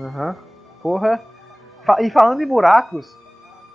Aham. Porra. Fa- E falando em buracos,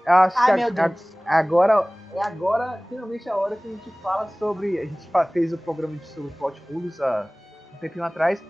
acho que Ai, a- meu a- Deus. agora é agora finalmente a hora que a gente fala sobre. A gente fez o programa de- sobre plot holes há um tempinho atrás,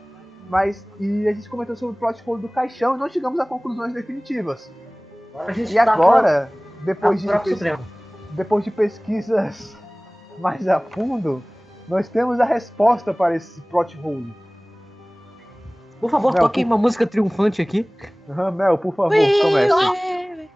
mas e a gente comentou sobre o plot hole do caixão e não chegamos a conclusões definitivas. A gente E tá agora, com depois a de, pes- depois de pesquisas mais a fundo, nós temos a resposta para esse plot hole. Por favor, Não, toquem por- uma música triunfante aqui. Aham, Mel, por favor, comece.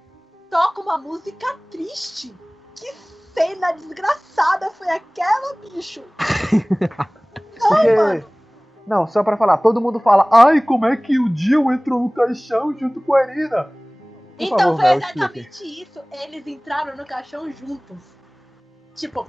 Toca uma música triste. Que cena desgraçada foi aquela, bicho? Porque- mano. Não, só pra falar, todo mundo fala, ai, como é que o Jill entrou no caixão junto com a Irina? Por Então favor, foi exatamente isso. Eles entraram no caixão juntos. Tipo,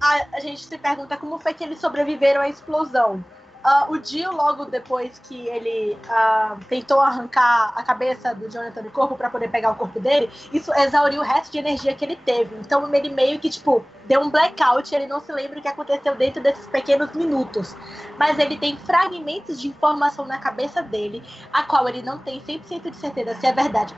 a, a gente se pergunta como foi que eles sobreviveram à explosão. Ah, o Jill, logo depois que ele ah, tentou arrancar a cabeça do Jonathan do corpo para poder pegar o corpo dele, isso exauriu o resto de energia que ele teve. Então ele meio que, tipo, deu um blackout, ele não se lembra o que aconteceu dentro desses pequenos minutos. Mas ele tem fragmentos de informação na cabeça dele a qual ele não tem 100% de certeza se é verdade,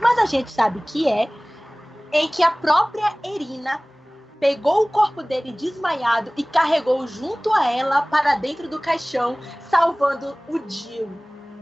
mas a gente sabe que é, em que a própria Erina pegou o corpo dele desmaiado e carregou junto a ela para dentro do caixão, salvando o Jill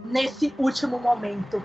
nesse último momento.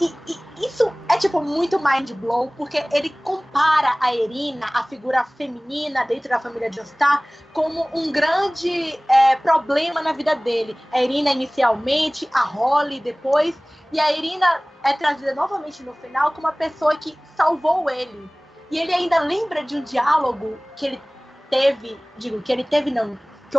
E, e isso é tipo muito mind blow, porque ele compara a Erina, a figura feminina dentro da família Joestar, como um grande é, problema na vida dele. A Irina inicialmente, a Holly depois, e a Irina é trazida novamente no final como a pessoa que salvou ele. E ele ainda lembra de um diálogo que ele teve, digo, que ele teve não, que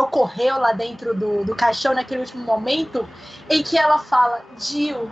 ocorreu lá dentro do, do caixão naquele último momento, em que ela fala, Jill,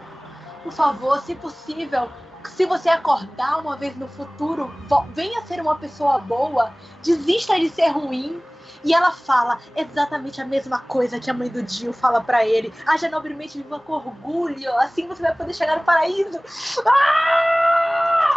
por favor, se possível, se você acordar uma vez no futuro, venha ser uma pessoa boa, desista de ser ruim. E ela fala exatamente a mesma coisa que a mãe do Jill fala pra ele. Haja nobremente viva com orgulho, assim você vai poder chegar no paraíso. Ah!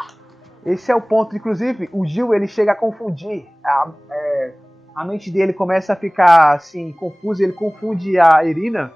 Esse é o ponto, inclusive, o Jill ele chega a confundir, a, é, a mente dele começa a ficar assim, confusa, ele confunde a Irina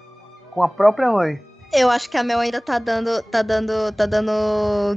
com a própria mãe. Eu acho que a Mel ainda tá dando, tá dando, tá dando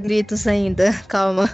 gritos ainda. Calma.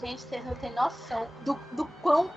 Gente, vocês não têm noção do, do quão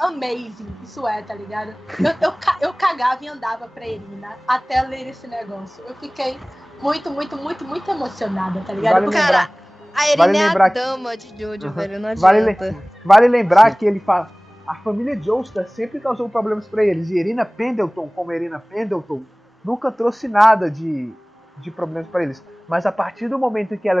amazing isso é, tá ligado? Eu, eu, eu cagava e andava pra Irina até ler esse negócio. Eu fiquei muito, muito, muito, muito emocionada, tá ligado? Vale Cara, a Irina Vale é a lembrar que- dama de Jojo, Uhum. velho. Não Vale adianta. Vale lembrar que ele fala, a família Joestar sempre causou problemas pra eles, e Irina Pendleton, como Irina Pendleton, nunca trouxe nada de, de problemas pra eles. Mas a partir do momento em que ela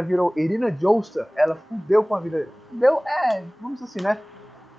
virou Irina Joestar, ela fudeu com a vida Fudeu, é, vamos dizer assim, né?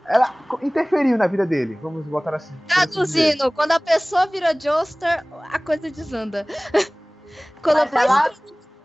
Ela interferiu na vida dele, vamos botar assim. assim. Traduzindo, quando a pessoa vira Joestar, a coisa desanda. quando Mas faz ela-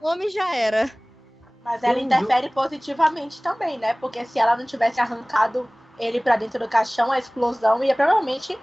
o nome já era. Mas ela interfere positivamente também, né? Porque se ela não tivesse arrancado ele pra dentro do caixão, a explosão ia provavelmente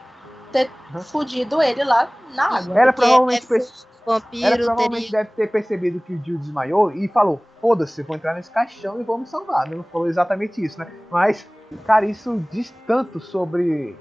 ter Uhum. fudido ele lá na água. Ela provavelmente, é perce- ela Vampiro, provavelmente teria... deve ter percebido que o Jill desmaiou e falou: Foda-se, vou entrar nesse caixão e vou me salvar. Não falou exatamente isso, né? Mas, cara, isso diz tanto sobre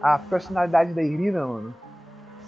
a personalidade da Irina, mano.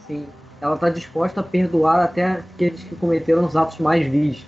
Sim. Ela tá disposta a perdoar até aqueles que cometeram os atos mais vis.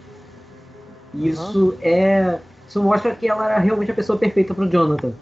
Isso é. Isso mostra que ela era realmente a pessoa perfeita pro Jonathan.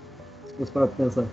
Se você pra pensar.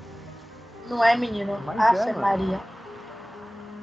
Não é, menino? Mas Ave é. Maria.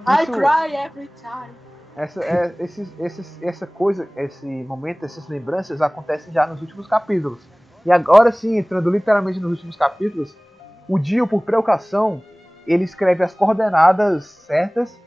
I Isso- cry every time. Essa, é, esses, esses, essa coisa, esse momento, essas lembranças acontecem já nos últimos capítulos. E agora sim, entrando literalmente nos últimos capítulos, o Dio, por precaução, ele escreve as coordenadas certas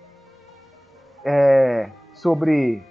é, sobre.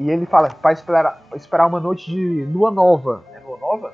E ele fala para esperar, esperar uma noite de lua nova. É lua nova?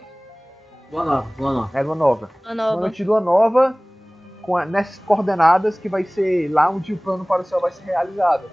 Boa nova, boa nova. É lua nova. A Uma nova. noite de lua nova com a- nessas coordenadas que vai ser lá onde o plano para o céu vai ser realizado.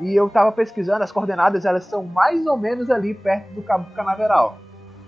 E eu tava pesquisando, as coordenadas elas são mais ou menos ali perto do Cabo Canaveral.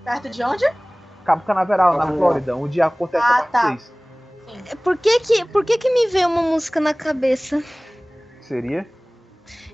Perto de onde? Cabo Canaveral, na. Flórida, onde acontece Ah, a parte tá. 6. Por que que, por que que me veio uma música na cabeça? Seria?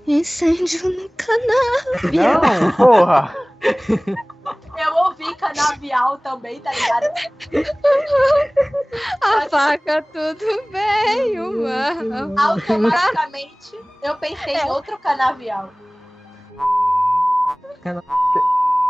Incêndio no canal. Não, porra! Eu ouvi canavial também, tá ligado? A faca, tudo bem, uma. Automaticamente eu pensei em outro canavial.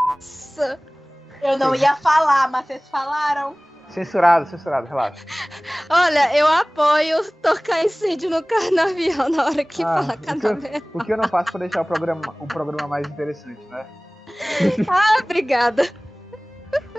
Nossa. Eu não ia falar, mas vocês falaram. Censurado, censurado, relaxa. Olha, eu apoio tocar incêndio no carnaval na hora que Ah, fala o que eu- carnaval. O que eu não faço pra deixar o programa, o programa mais interessante, né? Ah, obrigada.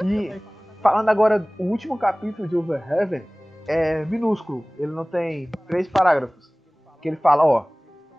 E falando agora, o último capítulo de Over Heaven é minúsculo. Ele não tem três parágrafos. Que ele fala, ó,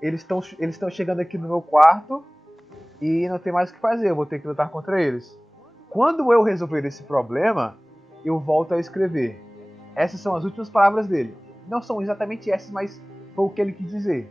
eles estão eles estão chegando aqui no meu quarto e não tem mais o que fazer, eu vou ter que lutar contra eles. Quando eu resolver esse problema, eu volto a escrever. Essas são as últimas palavras dele. Não são exatamente essas, mas foi o que ele quis dizer.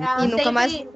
Ah, E nunca sempre mais-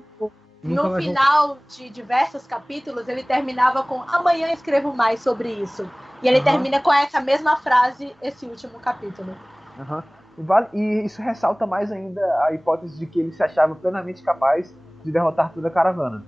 Nunca No mais final de diversos capítulos, ele terminava com amanhã escrevo mais sobre isso. E ele Aham. termina com essa mesma frase, esse último capítulo. Aham. E, vale- e isso ressalta mais ainda a hipótese de que ele se achava plenamente capaz de derrotar toda a caravana.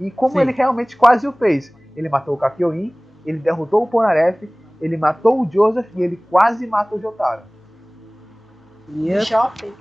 E como Sim. ele realmente quase o fez. Ele matou o Kakyoin, ele derrotou o Ponaref, ele matou o Joseph e ele quase matou o Jotaro. E é- Shopping.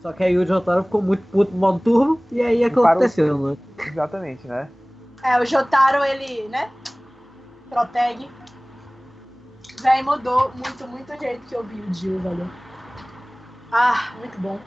Só que aí o Jotaro ficou muito puto no modo turbo e aí é que aconteceu, né? Exatamente, né? É, o Jotaro, ele, né? Protege. Véi, mudou muito, muito o jeito que eu vi o Jill, velho. Ah, muito bom.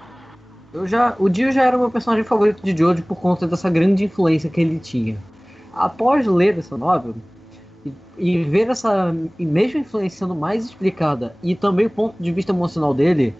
Eu já, o Dio já era o meu personagem favorito de Jojo por conta dessa grande influência que ele tinha. Após ler essa novela e, ver essa mesmo influência sendo mais explicada e também o ponto de vista emocional dele,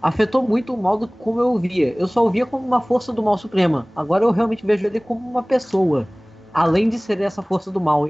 afetou muito o modo como eu via. Eu só o via como uma força do mal suprema. Agora eu realmente vejo ele como uma pessoa, além de ser essa força do mal.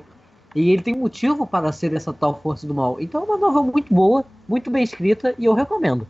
E ele tem motivo para ser essa tal força do mal. Então é uma novela muito boa, muito bem escrita e eu recomendo.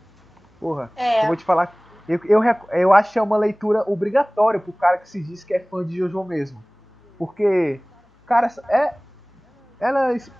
Porra, eu É, vou te falar. Eu, eu, eu acho que é uma leitura obrigatória pro cara que se diz que é fã de Jojo mesmo. Porque, cara, é. Ela. es-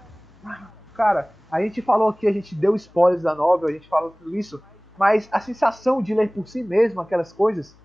Cara, a gente falou aqui, a gente deu spoilers da novela, a gente falou tudo isso. Mas a sensação de ler por si mesmo aquelas coisas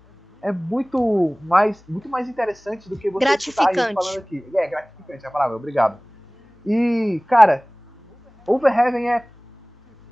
é muito mais, muito mais interessante do que você Gratificante. falando aqui. É, gratificante a palavra, obrigado. E, cara, Over Heaven é,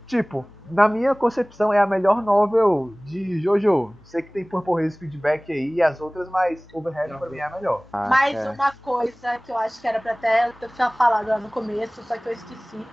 tipo, na minha concepção, é a melhor novel de Jojo. Sei que tem Purple Haze Feedback aí e as outras, mas Over Heaven pra mim é a melhor. mais é. uma coisa que eu acho que era pra até eu ter falado lá no começo, só que eu esqueci.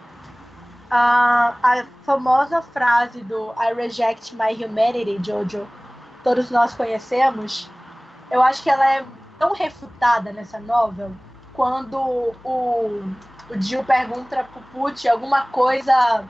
Ah, a famosa frase do I reject my humanity, Jojo, todos nós conhecemos. Eu acho que ela é tão refutada nessa novel quando o, o Jill pergunta pro Pucci alguma coisa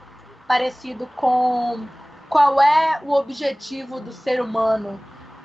parecido com qual é o objetivo do ser humano.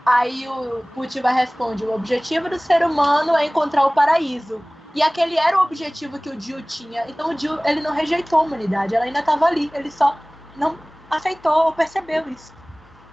Aí o Pucci vai responder: o objetivo do ser humano é encontrar o paraíso. E aquele era o objetivo que o Jill tinha. Então o Jill ele não rejeitou a humanidade, ela ainda estava ali. Ele só não aceitou ou percebeu isso.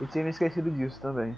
Eu tinha me esquecido disso também.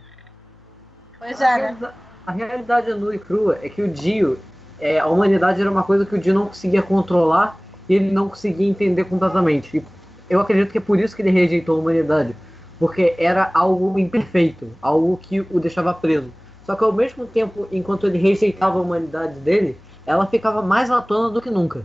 Pois A é, né? A realidade nua e crua é que o Dio, é, a humanidade era uma coisa que o Dio não conseguia controlar e ele não conseguia entender completamente. E eu acredito que é por isso que ele rejeitou a humanidade, porque era algo imperfeito, algo que o deixava preso. Só que ao mesmo tempo, enquanto ele rejeitava a humanidade dele, ela ficava mais à tona do que nunca.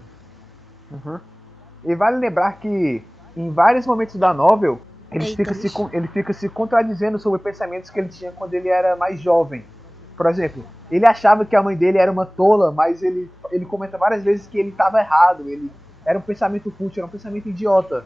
Uhum. E vale lembrar que em vários momentos da novel ele Eita, fica, se, ele fica se contradizendo sobre pensamentos que ele tinha quando ele era mais jovem. Por exemplo, ele achava que a mãe dele era uma tola, mas ele, ele comenta várias vezes que ele estava errado. Ele era um pensamento fútil, era um pensamento idiota.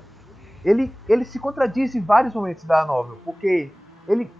Ele, ele se contradiz em vários momentos da novel, porque ele,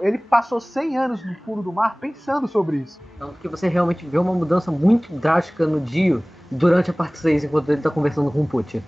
ele passou 100 anos no fundo do mar pensando sobre isso. Tanto que você realmente vê uma mudança muito drástica no Dio durante a parte 6, enquanto ele tá conversando com o Pucci.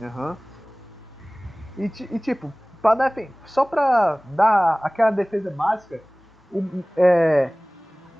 Aham. E, e, tipo, pra dar, enfim, só pra dar aquela defesa básica, o, é,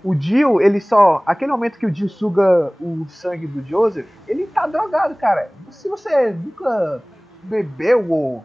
o Jill, ele só. Aquele momento que o Jill suga o sangue do Joseph, ele tá drogado, cara. Se você nunca bebeu ou.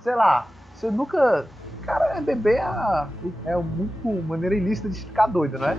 sei lá, você nunca cara, beber é, é muito maneira ilícita de ficar doido, né?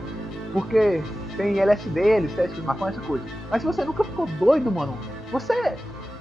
Porque tem LSD, LSD, maconha, essa coisa. Mas se você nunca ficou doido, mano, você.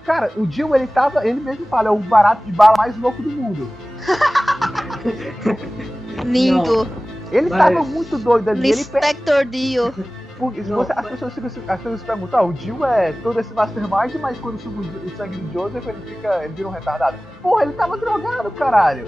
Cara, o Jill, ele tava. Ele mesmo fala, é o barato de bala mais louco do mundo. Lindo. Ele Mas- tava muito doido ali. Ele pe- Inspector Dio. Porque se você- as, pessoas, as pessoas se perguntam, ah, o Jill é todo esse mastermind, mas quando suga o sangue do Joseph, ele fica. ele vira um retardado. Porra, ele tava drogado, caralho.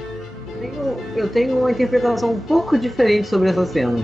tenho- eu tenho uma interpretação um pouco diferente sobre essa cena.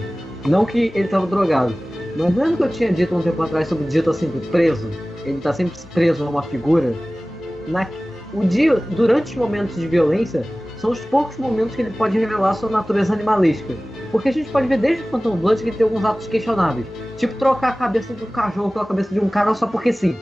Não que ele tava drogado. Mas lembra que eu tinha dito um tempo atrás sobre o Dio tá sempre preso? Ele tá sempre preso a uma figura? Na, o Dio, durante os momentos de violência, são os poucos momentos que ele pode revelar sua natureza animalesca. Porque a gente pode ver desde o Phantom Blood que tem alguns atos questionáveis. Tipo trocar a cabeça um cachorro pela cabeça de um cara só porque sim.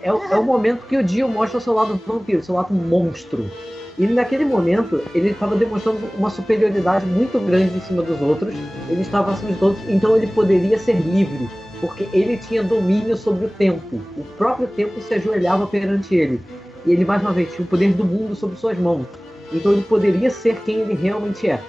É, é o momento que o Dio mostra o seu lado vampiro, seu lado monstro. E naquele momento, ele estava demonstrando uma superioridade muito grande em cima dos outros. Ele estava acima de todos, então ele poderia ser livre, porque ele tinha domínio sobre o tempo. O próprio tempo se ajoelhava perante ele. E ele, mais uma vez, tinha o poder do mundo sobre suas mãos. Então ele poderia ser quem ele realmente é.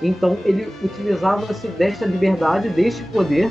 Então ele utilizava-se desta liberdade, deste poder,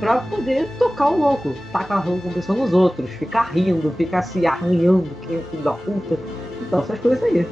para poder tocar o louco. Tacar a competição nos outros, ficar rindo, ficar se arranhando, quem é filho da puta. Então, essas coisas aí.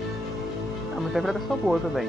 É uma interpretação boa também.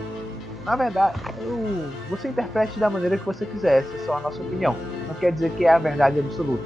Na verdade, eu- você interprete da maneira que você quiser, essa é só a nossa opinião. Não quer dizer que é a verdade absoluta.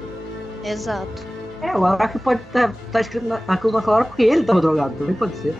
Exato. É, o Araki pode estar tá, escrito na- naquilo naquela hora porque ele tava drogado, também pode ser.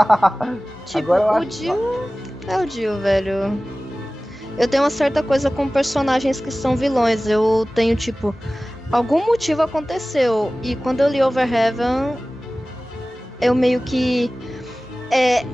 Tipo, Agora o Dio é o Dio, velho. Eu tenho uma certa coisa com personagens que são vilões. Eu tenho, tipo, algum motivo aconteceu. E quando eu li Over Heaven, eu meio que. É.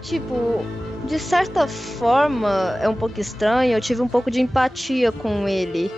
Tipo, de certa forma, é um pouco estranho. Eu tive um pouco de empatia com ele.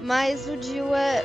Mas o Dio é.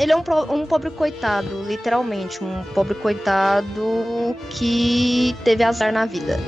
Ele é um, um pobre coitado, literalmente. Um pobre coitado que teve azar na vida.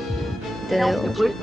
Entendeu? Depois,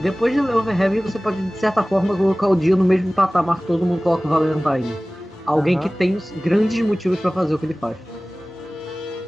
depois de ler Overheaven, você pode, de certa forma, colocar o dia no mesmo patamar que todo mundo coloca o Valentine. Alguém Aham. que tem os grandes motivos pra fazer o que ele faz.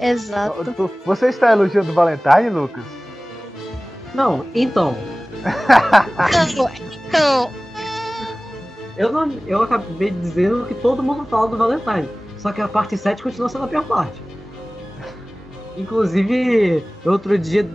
Exato. Você está elogiando o Valentine, Lucas? Não, então, Então, então, eu, não, eu acabei dizendo que todo mundo fala do Valentine. Só que a parte 7 continua sendo a pior parte. Inclusive, outro dia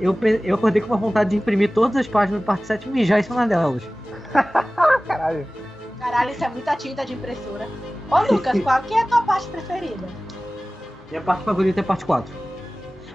eu, eu acordei com uma vontade de imprimir todas as páginas da parte 7 e mijar em cima delas. Caralho. Caralho, isso é muita tinta de impressora. Ô Lucas, qual que é a tua parte preferida? Minha parte favorita é a parte 4.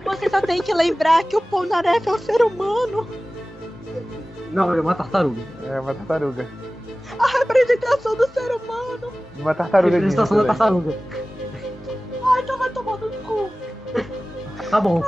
Você só tem que lembrar que o Polnareff é um ser humano. Não, ele é uma tartaruga. É uma tartaruga. A representação do ser humano. Uma tartaruga Representação da tartaruga. Ai, então vai tomar no cu. Tá bom.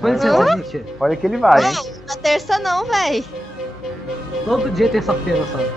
Com licença, gente. Olha que ele vai, hein? não, na terça não, véi. Todo dia é terça-feira, sabe?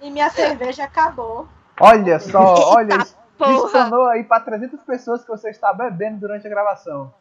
E minha cerveja acabou. Olha só, olha. Adicionou aí pra 300 pessoas que você está bebendo durante a gravação.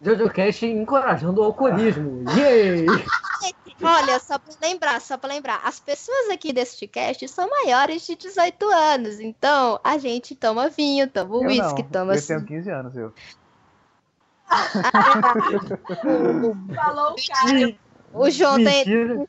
Jojo Cash encorajando o alcoolismo. Yay! Olha, só pra lembrar, só pra lembrar, as pessoas aqui deste cast são maiores de 18 anos, então a gente toma vinho, toma Eu uísque, não, toma eu tenho 15 anos, eu. Falou o cara. O João tem Mentira.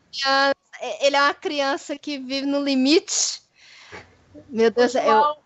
Ele é uma criança que vive no limite. Meu O Deus, eu, João,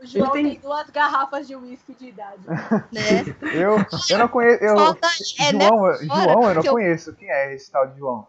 o João tem... tem- duas garrafas de uísque de idade. né? Eu, eu não conheço. Eu, Falta é nessa João, eu- João, eu não eu- conheço. Quem é esse tal de João?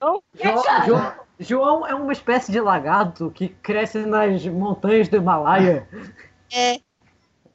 João, João- João é uma espécie de lagarto que cresce nas montanhas do Himalaia. É.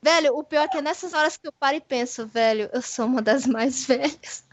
Velho, o pior é que é nessas horas que eu paro e penso, velho, eu sou uma das mais velhas.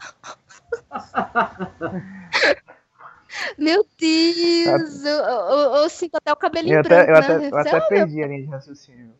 Meu Deus, eu, eu- eu- eu sinto até o cabelinho Eu branco, até, eu até, né? eu até lá, meu- perdi a linha de raciocínio.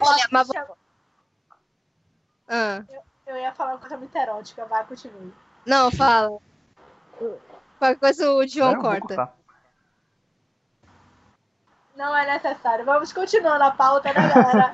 Olha, mas- Ah, eu ia falar uma coisa muito erótica, vai, continue. Não, fala. Qualquer coisa o João eu vou corta. Não é necessário. Vamos continuando a pauta, né, galera?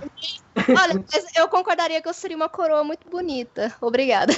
Olha, mas eu concordaria que eu seria uma coroa muito bonita. Obrigada.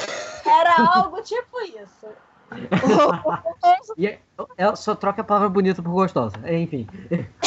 Era algo tipo isso. E é- ela só troca a palavra bonita por gostosa. Enfim.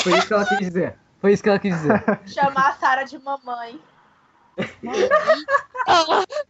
Foi isso que ela quis dizer. Foi isso que ela quis dizer. Chamar a Sara de mamãe.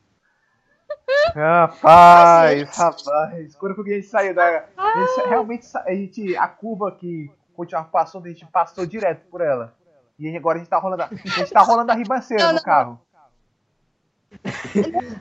Rapaz, rapaz. Quando que a gente saiu da. A gente realmente a gente. A curva que o Thiago passou, a gente passou direto por ela. E agora a gente tá rolando a, a gente tá rolando a ribanceira Não, no não. carro.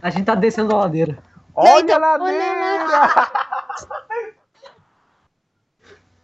A gente tá descendo a ladeira. Olha então, a olha ladeira!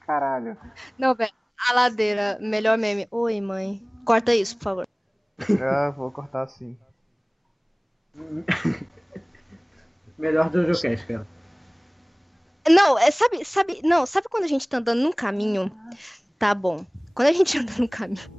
Caralho. Não, velho. A ladeira, melhor meme. Oi, mãe. Corta isso, por favor. Ah, vou cortar assim. Melhor do Jocast, cara. Não, é, sabe, sabe, não, sabe quando a gente tá andando num caminho? Tá bom. Quando a gente anda num caminho.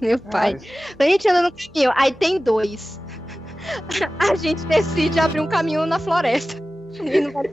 Meu pai. Quando a gente anda no caminho, aí tem dois. A gente decide abrir um caminho na floresta. E não vai-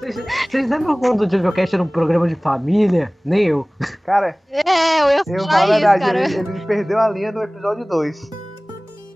Vocês, vocês lembram quando o JoJoCast era um programa de família? Nem eu. Cara, É, eu ia eu falar isso, verdade, cara. ele, ele perdeu a linha no episódio 2.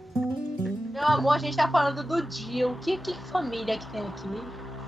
Meu amor, a gente tá falando do Jill. Que, que família que tem aqui?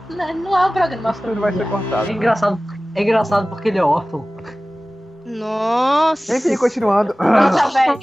Não, não é um programa Isso tudo vai ser cortado. É engraçado, é engraçado porque ele é órfão. Nossa. Enfim, continuando. Nossa, velho.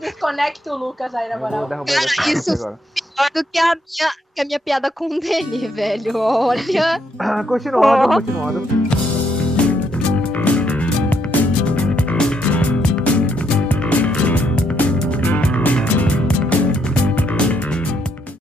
Desconecta o Lucas aí, na moral. aqui isso- agora. Pior do que a minha, que a minha piada com o Deni, velho. Olha. Continuando, continuando.